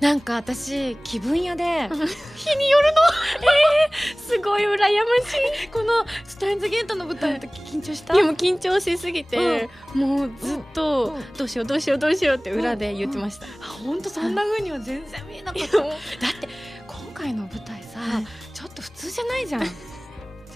なんか私気分屋で日によるの。えー、すごい羨まし このスタインズゲートの舞台の時緊張した？いいやもう緊張しすぎて、もうずっと、うん。どうしようどうしようどうしようって裏で言ってました、あ本当そんな風には全然見えなかった。だって今回の舞台さ、はい。ちょっと普通じゃないじゃん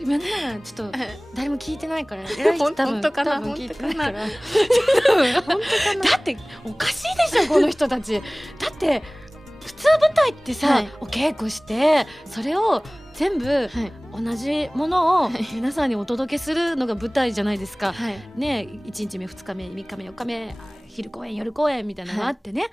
自分ならちょっと誰も聞いてないから。偉い人多分本当かな？本本当かな だっておかしいでしょこの人たち。だって普通舞台ってさ、はい。お稽古してそれを全部はい。同じものをはい。皆さんにお届けするのが舞台じゃないですか。はい。ね1日目2日目3日目4日目昼公演夜公演みたいなのがあってね、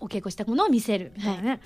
お稽古したものを見せるみたいなね、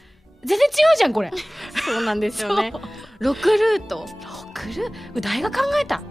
全然違うじゃんこれ。そうなんですよね。そう。ロクルート。ロクルこれ誰が考えた。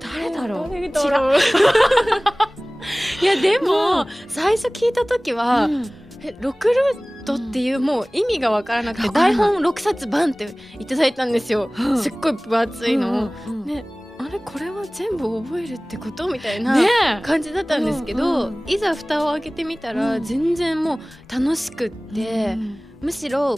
誰だろう？誰だろう？いやでも、うん最初聞いた時は、うん。えロクルートっていうもう意味がわからなくて、台本6冊バンっていただいたんですよ、うん。すっごい分厚いのを、ねあれこれは全部覚えるってこと？みたいな、ね感じだったんですけど、うんうんいざ蓋を開けてみたら、うん。全然もう楽しくっえて、うんむしろ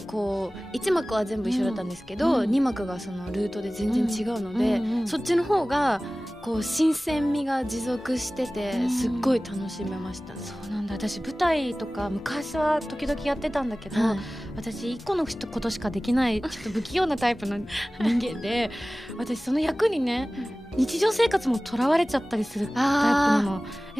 こう1幕は全部一緒だったんですけど、うん。2幕がそのルートで全然違うので、うんうんそっちの方がこう新鮮味が持続しててうん。すっごい楽しめましたね。そうなんだ。私舞台とか昔は時々やってたんだけど、はい。私一個のことしかできない ちょっと不器用なタイプの人間で 私その役にね日常生活もとらわれちゃったりするタイプなあのえ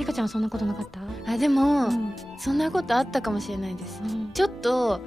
りかちゃんはそんなことなかった、ーあでも、うん。そんなことあったかもしれないです。ちょっと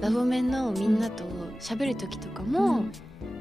ラボメンのみんなと喋る時とかも、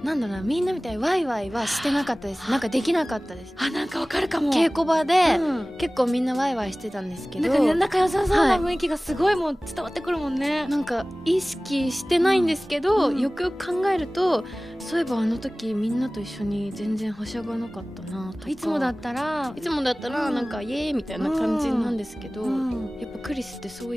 なんだろうなみんなみたいにワイワイはしてなかったです。なんかできなかったです。あなんかわかるかも。稽古場で、うん。結構みんなワイワイしてたんですけど。なんかね仲良さそうはない雰囲気がすごいもう伝わってくるもんね、なんか意識してないんですけど、うん。よくよく考えるとそういえばあの時みんなと一緒に全然はしゃがなかったなとか。いつもだったらいつもだったらうん。なんかイエーイみたいな感じなんですけど、うん。やっぱクリスってそう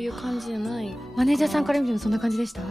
いう感じじゃないマネージャーさんから見てもそんな感じでした？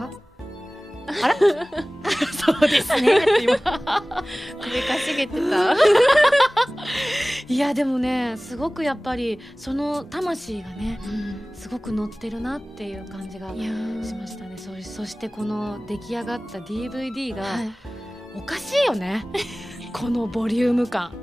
あら？そうですねって今。首かしげてた。いやでもねすごくやっぱりその魂がねすごく乗ってるなっていう感じがしましたね。そそしてこの出来上がった DVD がはい。おかしいよねこのボリューム感。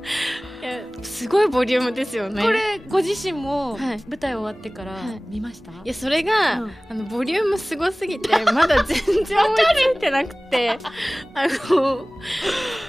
すごいボリュームですよね。これご自身もはい。舞台終わってからはい。見ました、いやそれが、うん。あのボリュームすごすぎてまだ全然追いついてなくてあの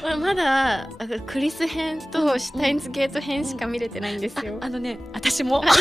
ままだクリス編とシュタインズゲート編しか見れてないんですよ、あのね私も。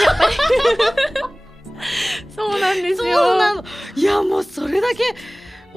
そうなんですよ。いやもうそれだけ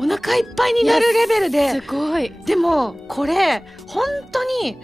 お腹いっぱいになるレベルで。すごい。でもこれ本当に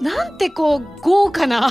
なんてこう豪華な。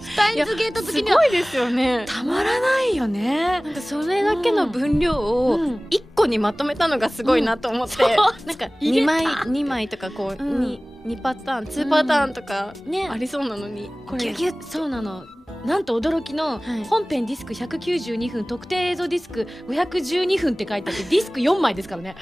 スタインズゲート好きすにはごいですよね。たまらないよね。なんかそれだけの分量をうん。一個にまとめたのがすごいなと思って、そう。なんか入れた。2枚二枚とかこう、うん。パターン2パターンとかね。ありそうなのに、これギュギュッそうなのなんと驚きのはい。本編ディスク192分特定映像ディスク512分って書いてあってディスク4枚ですからね。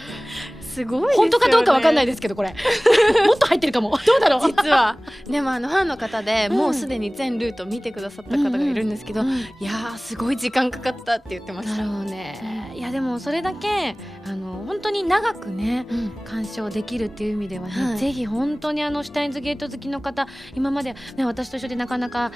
すごいね。本当かどうかわかんないですけどこれ。もっと入ってるかも。どうだろう。実は。でもあのファンの方でうん。もうすでに全ルート見てくださった方がいるんですけど、うん。いやーすごい時間かかったって言ってました。なるほどね。いやでもそれだけあの本当に長くねうん。鑑賞できるっていう意味ではね、はい。ぜひ本当にあのシュタインズゲート好きの方今まで、ね、私と一緒でなかなか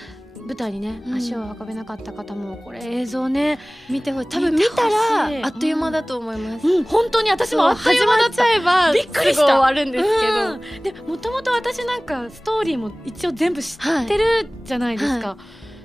舞台にね、うん。足を運べなかった方もこれ映像ね見てほしい。多分見たらあっという間だと思います、うん。本当に私もあっという間だっ始まったちゃえばびっくりした。終わるんですけど、うん。でもともと私なんかストーリーも一応全部知はいってるじゃないですか、は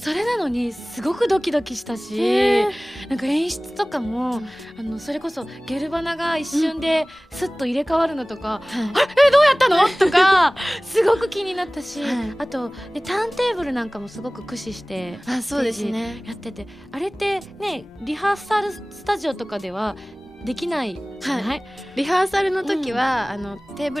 それなのにすごくドキドキしたしなんか演出とかも、うん。あのそれこそゲルバナが一瞬でスッと入れ替わるのとか、はい。えどうやったの？とか すごく気になったし、はい。あとでターンテーブルなんかもすごく駆使してあそうですね。やっててあれってねリハーサルスタジオとかではできないじゃない、リハーサルの時は、あのテーブ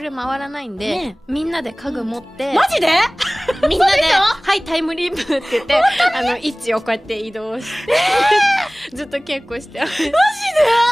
ル回らないんで、ねみんなで家具持って、マジで？みんなで「はいタイムリープ」って言ってあの位置をこうやって移動して、ずっと稽古してマジで、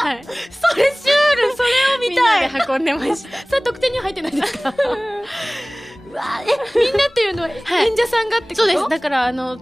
はい、それシュール。それを見みんたいなで運んでました。それ得点には入ってないですか？うわえみんなっていうのは はい。演者さんがってこと？そうです。だからあのう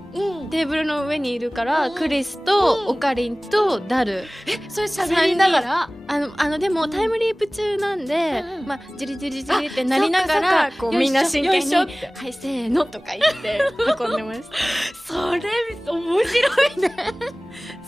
ん。テーブルの上にいるから、うん。クリスと、うん。オカリンとダル。それ喋りながら？あのあのでも、うん。タイムリープ中なんで、うんうん。まあジリジリジリってなりながあらこうみんな真剣に「よいしょっはいせーの」とか言って運んでました。それ面白いね。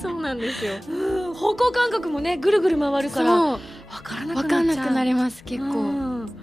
そうなんですよ。うん。方向感覚もねぐるぐる回るから分からなくなっちゃう。分かんなくなります結構、うん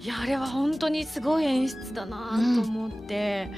いやあれは本当にすごい演出だなと思って、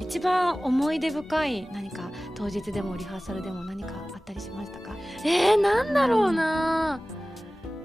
一番思い出深い何か当日でもリハーサルでも何かあったりしましたか、えー、なんだろうな、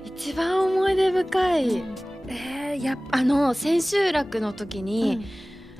一番思い出深い、うん。えー、やあの千秋楽の時に、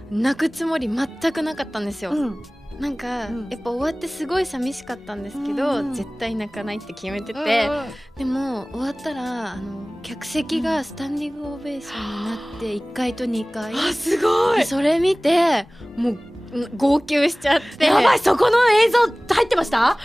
泣くつもり全くなかったんですよ、うんなんか、うん。やっぱ終わってすごい寂しかったんですけど、うん。絶対泣かないって決めてて、うんでも終わったらあの客席がスタンディングオベーションになって1階と2階、あすごい。それ見てもううん号泣しちゃって。やばいそこの映像入ってました？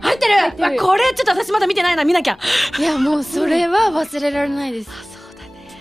入ってる。これちょっと私まだ見てないな見なきゃ。いやもうそれは忘れられないです、そうだね。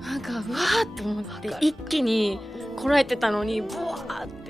なんかうわーって思って一気にこらえてたのにブワーって、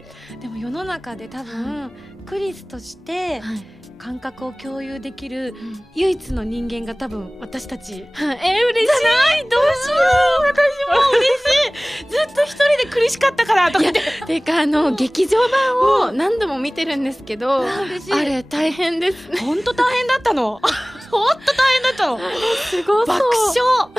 でも世の中で多分、クリスとしてはい。感覚を共有できる唯一の人間が多分私たち。はい、え嬉しい。どうしよう。私も嬉しい。ずっと一人で苦しかったからとか。ってていうかあの劇場版を何度も見てるんですけど、あ嬉しい。あれ大変ですね。本当大変だったの。本当大変だったの。すご爆笑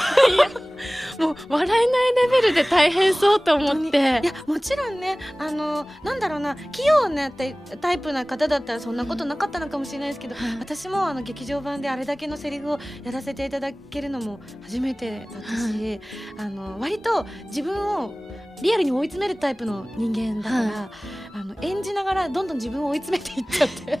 もう笑えないレベルで大変そうと思って。いやもちろんねあのなんだろうな器用なタイタイプな方だったらそんなことなかったのかもしれないですけど、はい私もあの劇場版であれだけのセリフをやらせていただけるのも初めてだったし、あの割と自分をリアルに追い詰めるタイプの人間だから、はあの演じながらどんどん自分を追い詰めていっちゃって。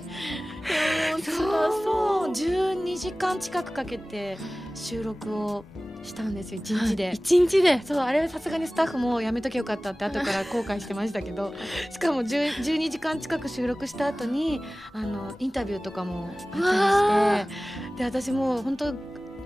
そう。そう。12時間近くかけて収録をしたんですよ1日で。一日で？そうあれはさすがにスタッフもやめときゃよかったって後から後悔してましたけど。しかも10 12時間近く収録した後にあのインタビューとかもあったりして。で私もう本当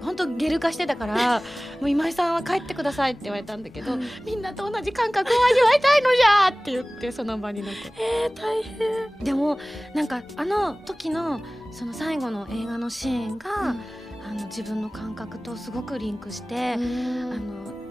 本当ゲル化してたから もう今井さんは帰ってくださいって言われたんだけど、みんなと同じ感覚を味わいたいのじゃって言ってその場に残って。えー、大変。でもなんかあの時のその最後の映画のシーンが、あの自分の感覚とすごくリンクして、あの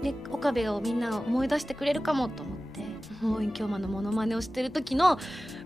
ね、岡部をみんな思い出してくれるかもと思ってうん。望遠鏡マンのモノマネをしてる時の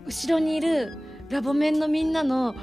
後ろにいるラボメンのみんなの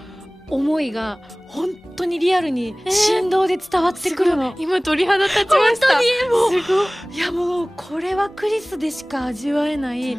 思いが本当にリアルにえー。振動で伝わってくるの。今鳥肌立ちました。本当にもうすごい。いやもうこれはクリスでしか味わえない、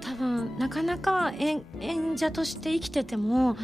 多分なかなか演演者として生きてても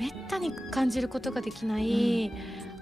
めったに感じることができない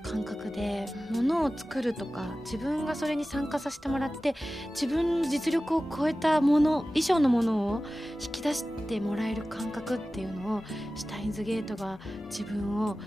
感覚でものを作るとか自分がそれに参加させてもらって自分の実力を超えたもの以上のものを引き出してもらえる感覚っていうのをシュタインズゲートが自分を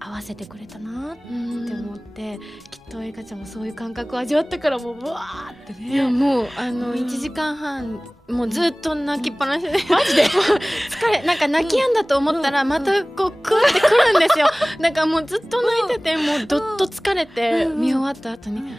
合わせてくれたなっうん。て思って、きっとエリカちゃんもそういう感覚を味わったからもううわーってね。いやもうあのうん。1時間半もうずっと泣きっぱなしで。マジで。疲れなんか泣き止んだと思ったらうん。またこうクーってくるんですよ。なんかもうずっと泣いててもうどっと疲れてうん。見終わった後にうん。は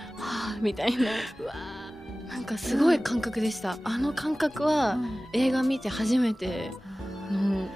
あみたいな。うわなんかすごい感覚でした。あの感覚は映画見て初めての。いや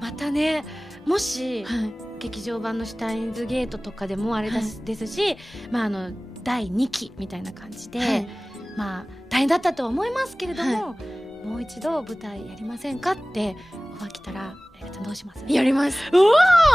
ー。またねもしはい。劇場版の「シュタインズゲート」とかでもあれです,、はですし、まあ、あの第2期みたいな感じで、はい。まあ大変だったとは思いますけれども、もう一度舞台やりませんかってオファー来たらどうします？やります。う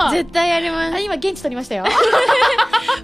わ絶対やりまあ今現地取りましたよ。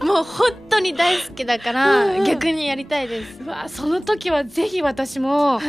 す もう本当に大好きだからうんうん。逆にやりたいです。うわその時はぜひ私もはい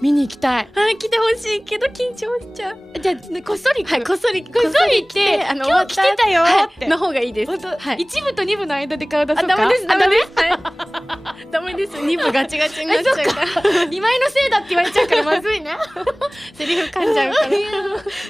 見に行きたい。はい来てほしいけど緊張しちゃう。じゃあ、ね、こっそり。はいこっそりここっそり来てあの今日来てたよって、の方がいいです。本当、はい。一部と二部の間で顔出そあうか？ダメですダメあですはい ダメです。二部ガチガチになっちゃうから。今井のせいだって言われちゃうからまずいね。セリフ噛んじゃうから。い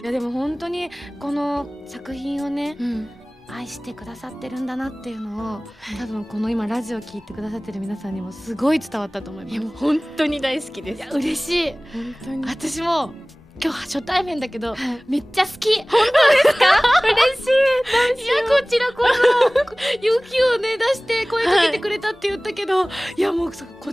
やでも本当にこの作品をねうん愛してくださってるんだなっていうのを多分この今ラジオ聞いてくださってる皆さんにもすごい伝わったと思います。いやもう本当に大好きです。いや嬉しい。本当に。私も今日初対面だけどはい。めっちゃ好き。本当ですか？嬉しい。いやこちらこそ。勇気をね出して声かけてくれたって言ったけど、い、やもうそこ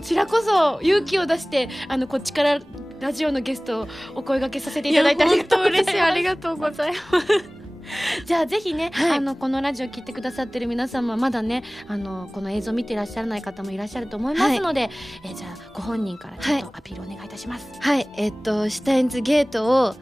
ちらこそ勇気を出してあのこっちからラジオのゲストをお声掛けさせていただいてありがとうございます。嬉しい。ありがとうございます じゃあぜひね、はい。あのこのラジオ聞いてくださってる皆様まだねあのこの映像見てらっしゃらない方もいらっしゃると思いますので、えじゃあご本人からちょっとアピールお願いいたします。はい。えっとシュタインズゲートを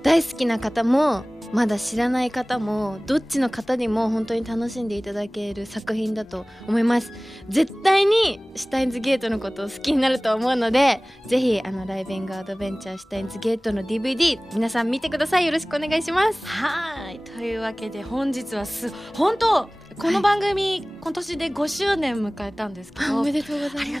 大好きな方もまだ知らない方もどっちの方にも本当に楽しんでいただける作品だと思います。絶対にシュタインズゲートのことを好きになると思うのでぜひあのライビングアドベンチャーシュタインズゲートの DVD 皆さん見てください。よろしくお願いします。はい。というわけで本日はす本当この番組、今年で5周年迎えたんですけどおめでとうございます。ありが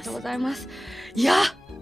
とうございます。いや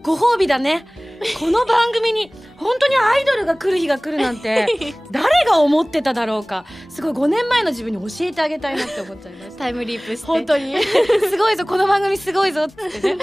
ご褒美だね。この番組に本当にアイドルが来る日が来るなんて 誰が思ってただろうか。すごい5年前の自分に教えてあげたいなって思っちゃいました。タイムリープして。本当に。すごいぞこの番組すごいぞっつってね。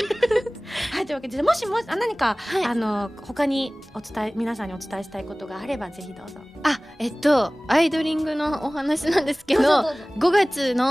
はいというわけでもしもあ何か、はい。あの他にお伝え皆さんにお伝えしたいことがあればぜひどうぞ。あえっとアイドリングのお話なんですけどどうぞどうぞ。5月の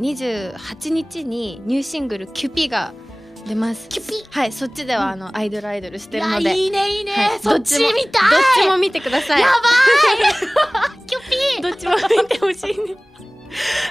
28日にニューシングル「キュピ」が出ます。キュピ？はいそっちではあの、アイドルアイドルしてるので。いいねいいね、はい。そっち見たい。どっちも見てください。やば キュピいどっちも見てほしいね。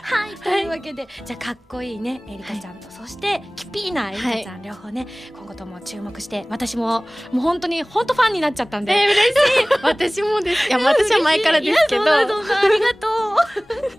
はいというわけでじゃあかっこいいねエリカちゃんと、そしてキュピーなエリカちゃん、両方ね今後とも注目して私ももう本当に本当ファンになっちゃったんで、えー、嬉しい。私もです。いや私は前からですけど。ありがとう。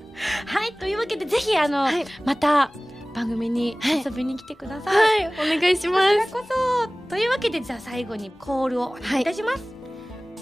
はいというわけでぜひあの、はい、また番組にはい。遊びに来てください、はい、お願いしこます。こそ。というわけでじゃあ最後にコールをお願いいたします、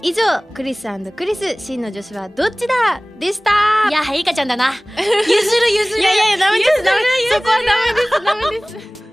以上クリスクリス真の女子はどっちだ？でした。い、やエリカちゃんだな。譲る譲る。いやいやいやダメですダメそこはダメですダメです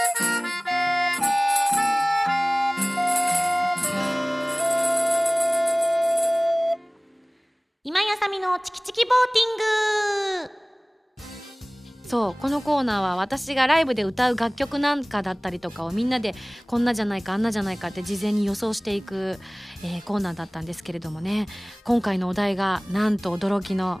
キボーティング。そうこのコーナーは私がライブで歌う楽曲なんかだったりとかをみんなでこんなじゃないかあんなじゃないかって事前に予想していく、えーコーナーだったんですけれどもね。今回のお題がなんと驚きの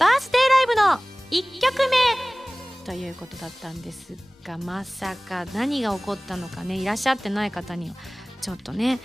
バースデーライブの1曲目ということだったんですがまさか何が起こったのかねいらっしゃってない方にはちょっとね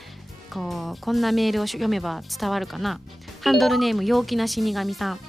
こうこんなメールを読めば伝わるかな？ハンドルネーム陽気な死神さん。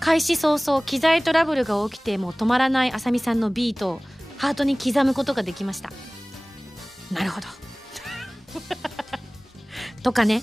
開始早々機材トラブルが起きてもう止まらないあさみさんのビートをハートに刻むことができました。なるほど。とかね。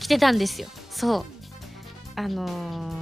来てたんですよ。そう。あのー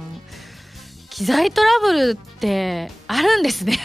機材トラブルってあるんですね。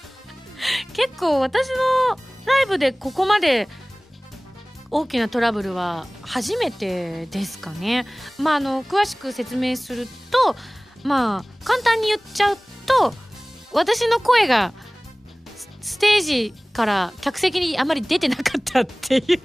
結構私のライブでここまで大きなトラブルは初めてですかね。まああの詳しく説明するとまあ簡単に言っちゃうと私の声がステージから客席にあまり出てなかったっていう。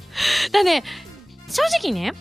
だね正直ね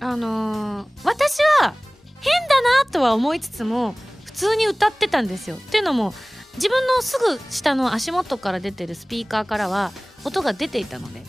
あのー私は変だなとは思いつつも普通に歌ってたんですよ。っていうのも自分のすぐ下の足元から出てるスピーカーからは音が出ていたので。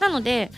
なので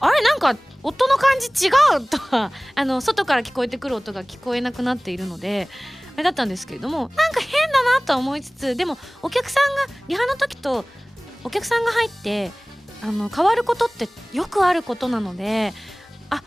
あれなんか音の感じ違うとは あの外から聞こえてくる音が聞こえなくなっているのであれだったんですけれどもなんか変だなとは思いつつでもお客さんがリハの時とお客さんが入ってあの変わることってよくあることなのであ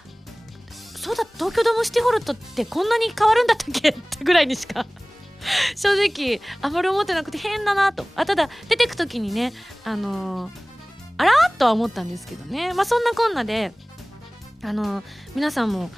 そうだ東京ドームシティホルとってこんなに変わるんだったっけってぐらいにしか正直あまり思ってなくて変だなと。あただ出てく時にねあのーあらーとは思ったんですけどね。まあそんなこんなであの皆さんも「ん？ん？ん?」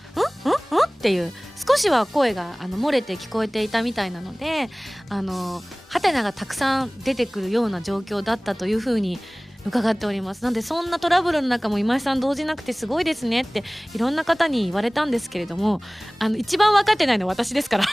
っていう少しは声があの漏れて聞こえていたみたいなのであのハテナがたくさん出てくるような状況だったというふうに伺っております。なんでそんなトラブルの中も今井さん動じなくてすごいですねっていろんな方に言われたんですけれどもあの一番分かってないのは私ですから。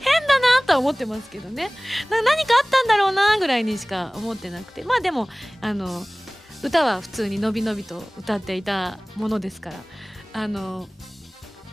変だなとは思ってますけどね。何かあったんだろうなぐらいにしか思ってなくて。まあでもあの歌は普通にのびのびと歌っていたものですから。あの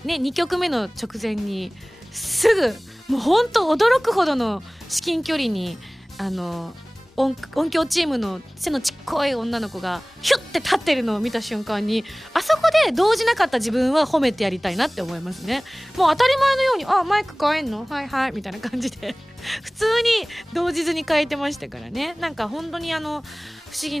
ね2曲目の直前にすぐもうほんと驚くほどの至近距離にあの音響チームの背のちっこい女の子がヒュッて立ってるのを見た瞬間にあそこで動じなかった自分は褒めてやりたいなって思いますね。もう当たり前のように「あマイク変えんの？はいはい」みたいな感じで。普通に動じずに変えてましたからね。なんか本当にあの不思議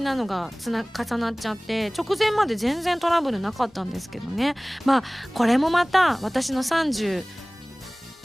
なのがつな重なっちゃって直前まで全然トラブルなかったんですけどね。まあこれもまた私の30、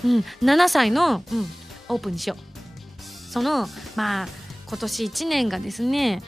うん、7歳の、うん、オープンにしよう。そのまあ今年1年がですね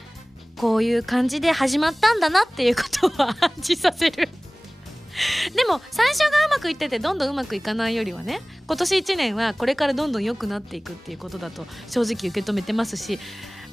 こういう感じで始まったんだなっていうことを暗示させる。でも最初がうまくいっててどんどんうまくいかないよりはね今年1年はこれからどんどん良くなっていくっていうことだと正直受け止めてますし、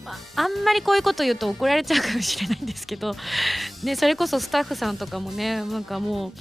まあ、んまりこういうこと言うと怒られちゃうかもしれないんですけど、ね、それこそスタッフさんとかもねなんかもう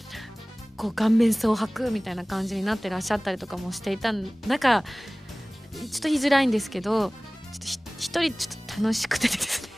こう顔面蒼白みたいな感じになってらっしゃったりとかもしていた中ちょっと言いづらいんですけどちょっと一人ちょっと楽しくてですね。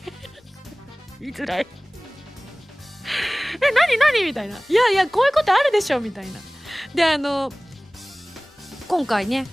言いづらい。え何何？みたいな。いやいやこういうことあるでしょみたいな。であの今回ね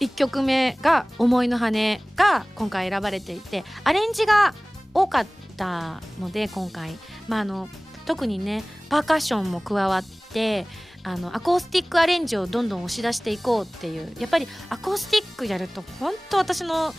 1曲目が「思いの羽」が今回選ばれていてアレンジが多かったので今回、まあ、あの特にねパーカッションも加わってあのアコースティックアレンジをどんどん押し出していこうっていう。やっぱりアコースティックやると本当私の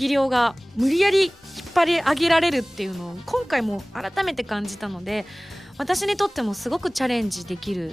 技量が無理やり引っ張り上げられるっていうのを今回も改めて感じたので私にとってもすごくチャレンジできる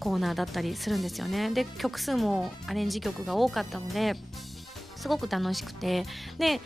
コーナーだったりするんですよね。で曲数もアレンジ曲が多かったのですごく楽しくて。で、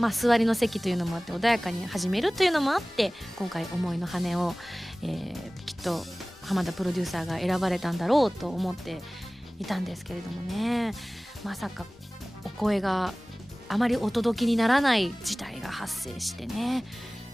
まあ、座りの席というのもあって穏やかに始めるというのもあって今回「思いの羽を」えーきっと浜田プロデューサーが選ばれたんだろうと思っていたんですけれどもね。まさかお声があまりお届けにならない事態が発生してね。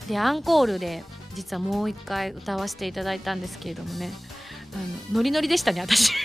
でアンコールで実はもう一回歌わせていただいたんですけれどもね。あのノリノリでしたね私。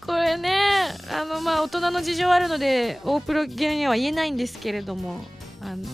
これねあのまあ大人の事情あるので大プロゲには言えないんですけれどもあの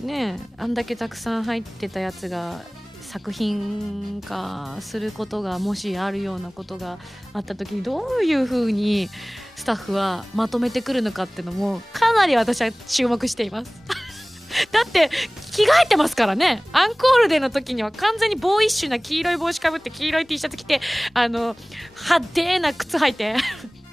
ねあんだけたくさん入ってたやつが作品化することがもしあるようなことがあった時にどういうふうにスタッフはまとめてくるのかっていうのもかなり私は注目しています。だって着替えてますからね。アンコールでの時には完全にボーイッシュな黄色い帽子かぶって黄色い T シャツ着てあの派手な靴履いて。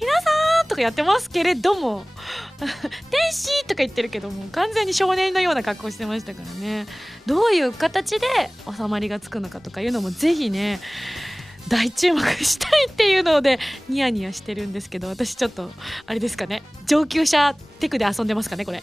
皆さんとかやってますけれども天使とか言ってるけども完全に少年のような格好してましたからね。どういう形で収まりがつくのかとかいうのもぜひね大注目したいっていうのでニヤニヤしてるんですけど私ちょっとあれですかね上級者テクで遊んでますかねこれ。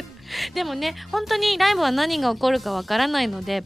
でもね本当にライブは何が起こるかわからないので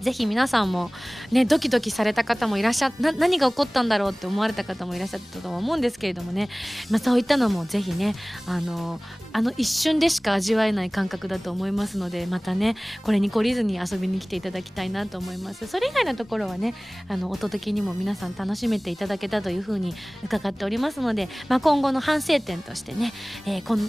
ぜひ皆さんもねドキドキされた方もいらっしゃな何が起こったんだろうって思われた方もいらっしゃったと思うんですけれどもね、まあ、そういったのもぜひねあのあの一瞬でしか味わえない感覚だと思いますのでまたねこれに懲りずに遊びに来ていただきたいなと思います。それ以外のところはねあの音的にも皆さん楽しめていただけたというふうに伺っておりますので、まあ、今後の反省点としてね、えー、この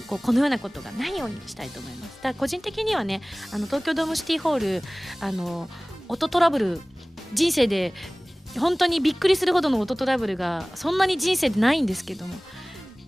このようなことがないようにしたいと思います。ただ個人的にはねあの東京ドームシティホールあの音トラブル人生で本当にびっくりするほどの音トラブルがそんなに人生でないんですけども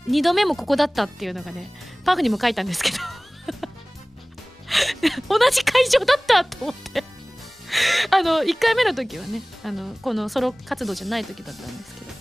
2度目もここだったっていうのがねパークにも書いたんですけど。同じ会場だったと思って。あの1回目の時はねあのこのソロ活動じゃない時だったんですけど。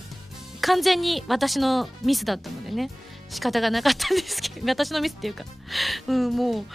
完全に私のミスだったのでね仕方がなかったんですけど。私のミスっていうか、うん、もう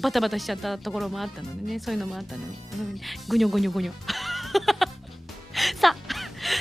バタバタしちゃったところもあったのでねそういうのもあったのでぐにょぐにょぐにょ。さあ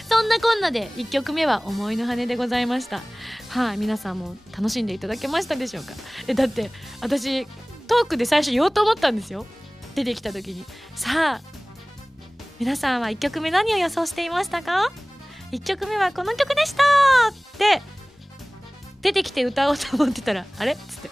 そんなこんなで1曲目は「思いの羽」でございました。はい、皆さんも楽しんでいただけましたでしょうか？えだって私トークで最初言おうと思ったんですよ。出てきた時に。さあ皆さんは1曲目何を予想していましたか？1曲目はこの曲でした。って出てきて歌おうと思ってたらあれ？っつって。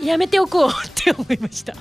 やめておこうって思いました。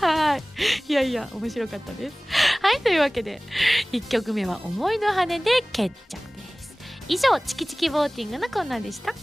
はい。いやいや面白かったです。はいというわけで1曲目は「思いの羽」で決着です。以上チキチキボーティングのコーナーでした。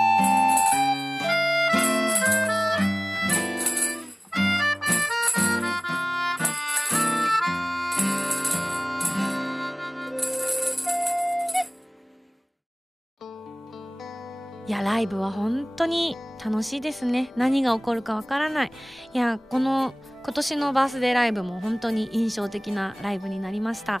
いやライブは本当に楽しいですね。何が起こるかわからない。いやこの今年のバースデーライブも本当に印象的なライブになりました。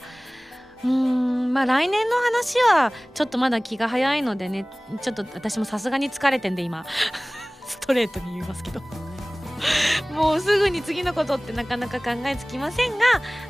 うーんまあ来年の話はちょっとまだ気が早いのでねちょっと私もさすがに疲れてんで今。ストレートに言いますけど。もうすぐに次のことってなかなか考えつきませんが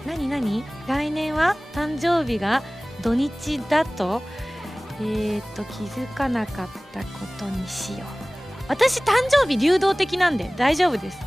何何？来年は誕生日が土日だと？えーと気づかなかったことにしよう。私誕生日流動的なんで大丈夫です。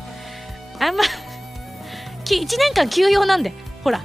あんま 1年間休養なんでほら。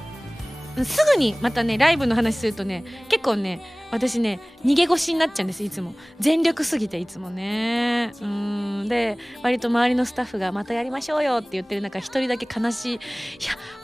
すぐにまたねライブの話するとね結構ね私ね逃げ腰になっちゃうんですいつも。全力すぎていつもね。うんで割と周りのスタッフがまたやりましょうよって言ってる中一人だけ悲しいい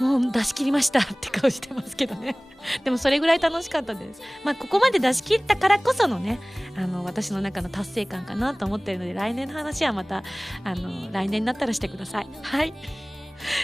やもう出し切りましたって顔してますけどね。でもそれぐらい楽しかったです。まあここまで出し切ったからこそのねあの私の中の達成感かなと思ってるので来年の話はまたあの来年になったらしてください。はい。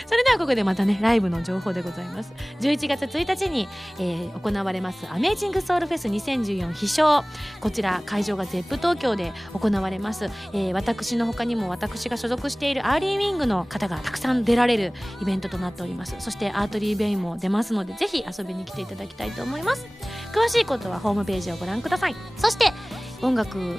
それではここでまたねライブの情報でございます。11月1日に、えー、行われますアメージングソウルフェス2014飛翔こちら会場が Zepp 東京で行われます、えー、私の他にも私が所属しているアーリーウィングの方がたくさん出られるイベントとなっております。そしてアートリーベインも出ますのでぜひ遊びに来ていただきたいと思います。詳しいことはホームページをご覧ください。そして音楽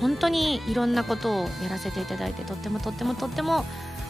本当にいろんなことをやらせていただいてとってもとってもとっても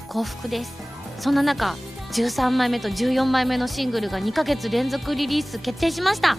幸福です。そんな中13枚目と14枚目のシングルが2ヶ月連続リリース決定しました。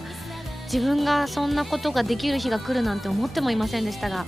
自分がそんなことができる日が来るなんて思ってもいませんでしたが、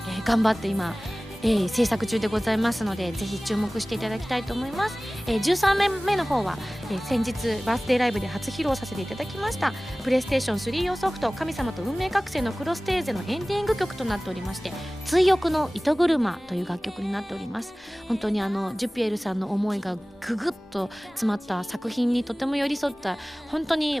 えー、頑張って今えー、制作中でございますのでぜひ注目していただきたいと思います、えー、13面目の方は、えー、先日バースデーライブで初披露させていただきましたプレイステーション3用ソフト「神様と運命覚醒」のクロステーゼのエンディング曲となっておりまして「追憶の糸車」という楽曲になっております。本当にあのジュピエルさんの思いがぐぐっと詰まった作品にとても寄り添った本当に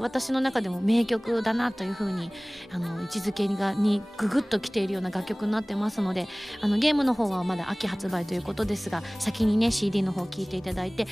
私の中でも名曲だなというふうにあの位置づけがにぐぐっときているような楽曲になってますのであのゲームの方ははまだ秋発売ということですが先にね CD の方を聞いていただいて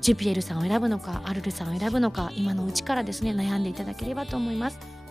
ジュピエルさんを選ぶのかアルルさんを選ぶのか今のうちからですね悩んでいただければと思います。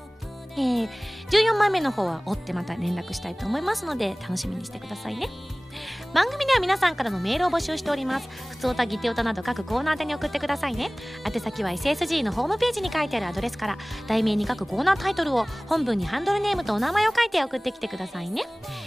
えー、14枚目の方は追ってまた連絡したいと思いますので楽しみにしてくださいね。番組では皆さんからのメールを募集しております。普通歌ギテオタなど各コーナー宛に送ってくださいね。宛先は SSG のホームページに書いてあるアドレスから題名に書くコーナータイトルを本文にハンドルネームとお名前を書いて送ってきてくださいね、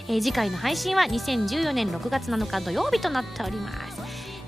えー、次回の配信は2014年6月7日土曜日となっております。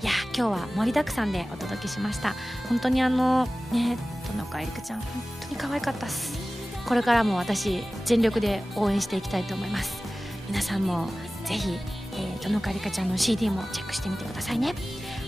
いや今日は盛りだくさんでお届けしました。本当にあのねとのかえりくちゃん。本当に可愛かったっす。これからも私全力で応援していきたいと思います。皆さんもぜひ、えー、どのかりかちゃんの CD もチェックしてみてくださいね。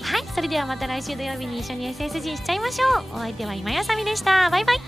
はいそれではまた来週土曜日に一緒に SSG しちゃいましょう。お相手は今やさみでした。バイバイ。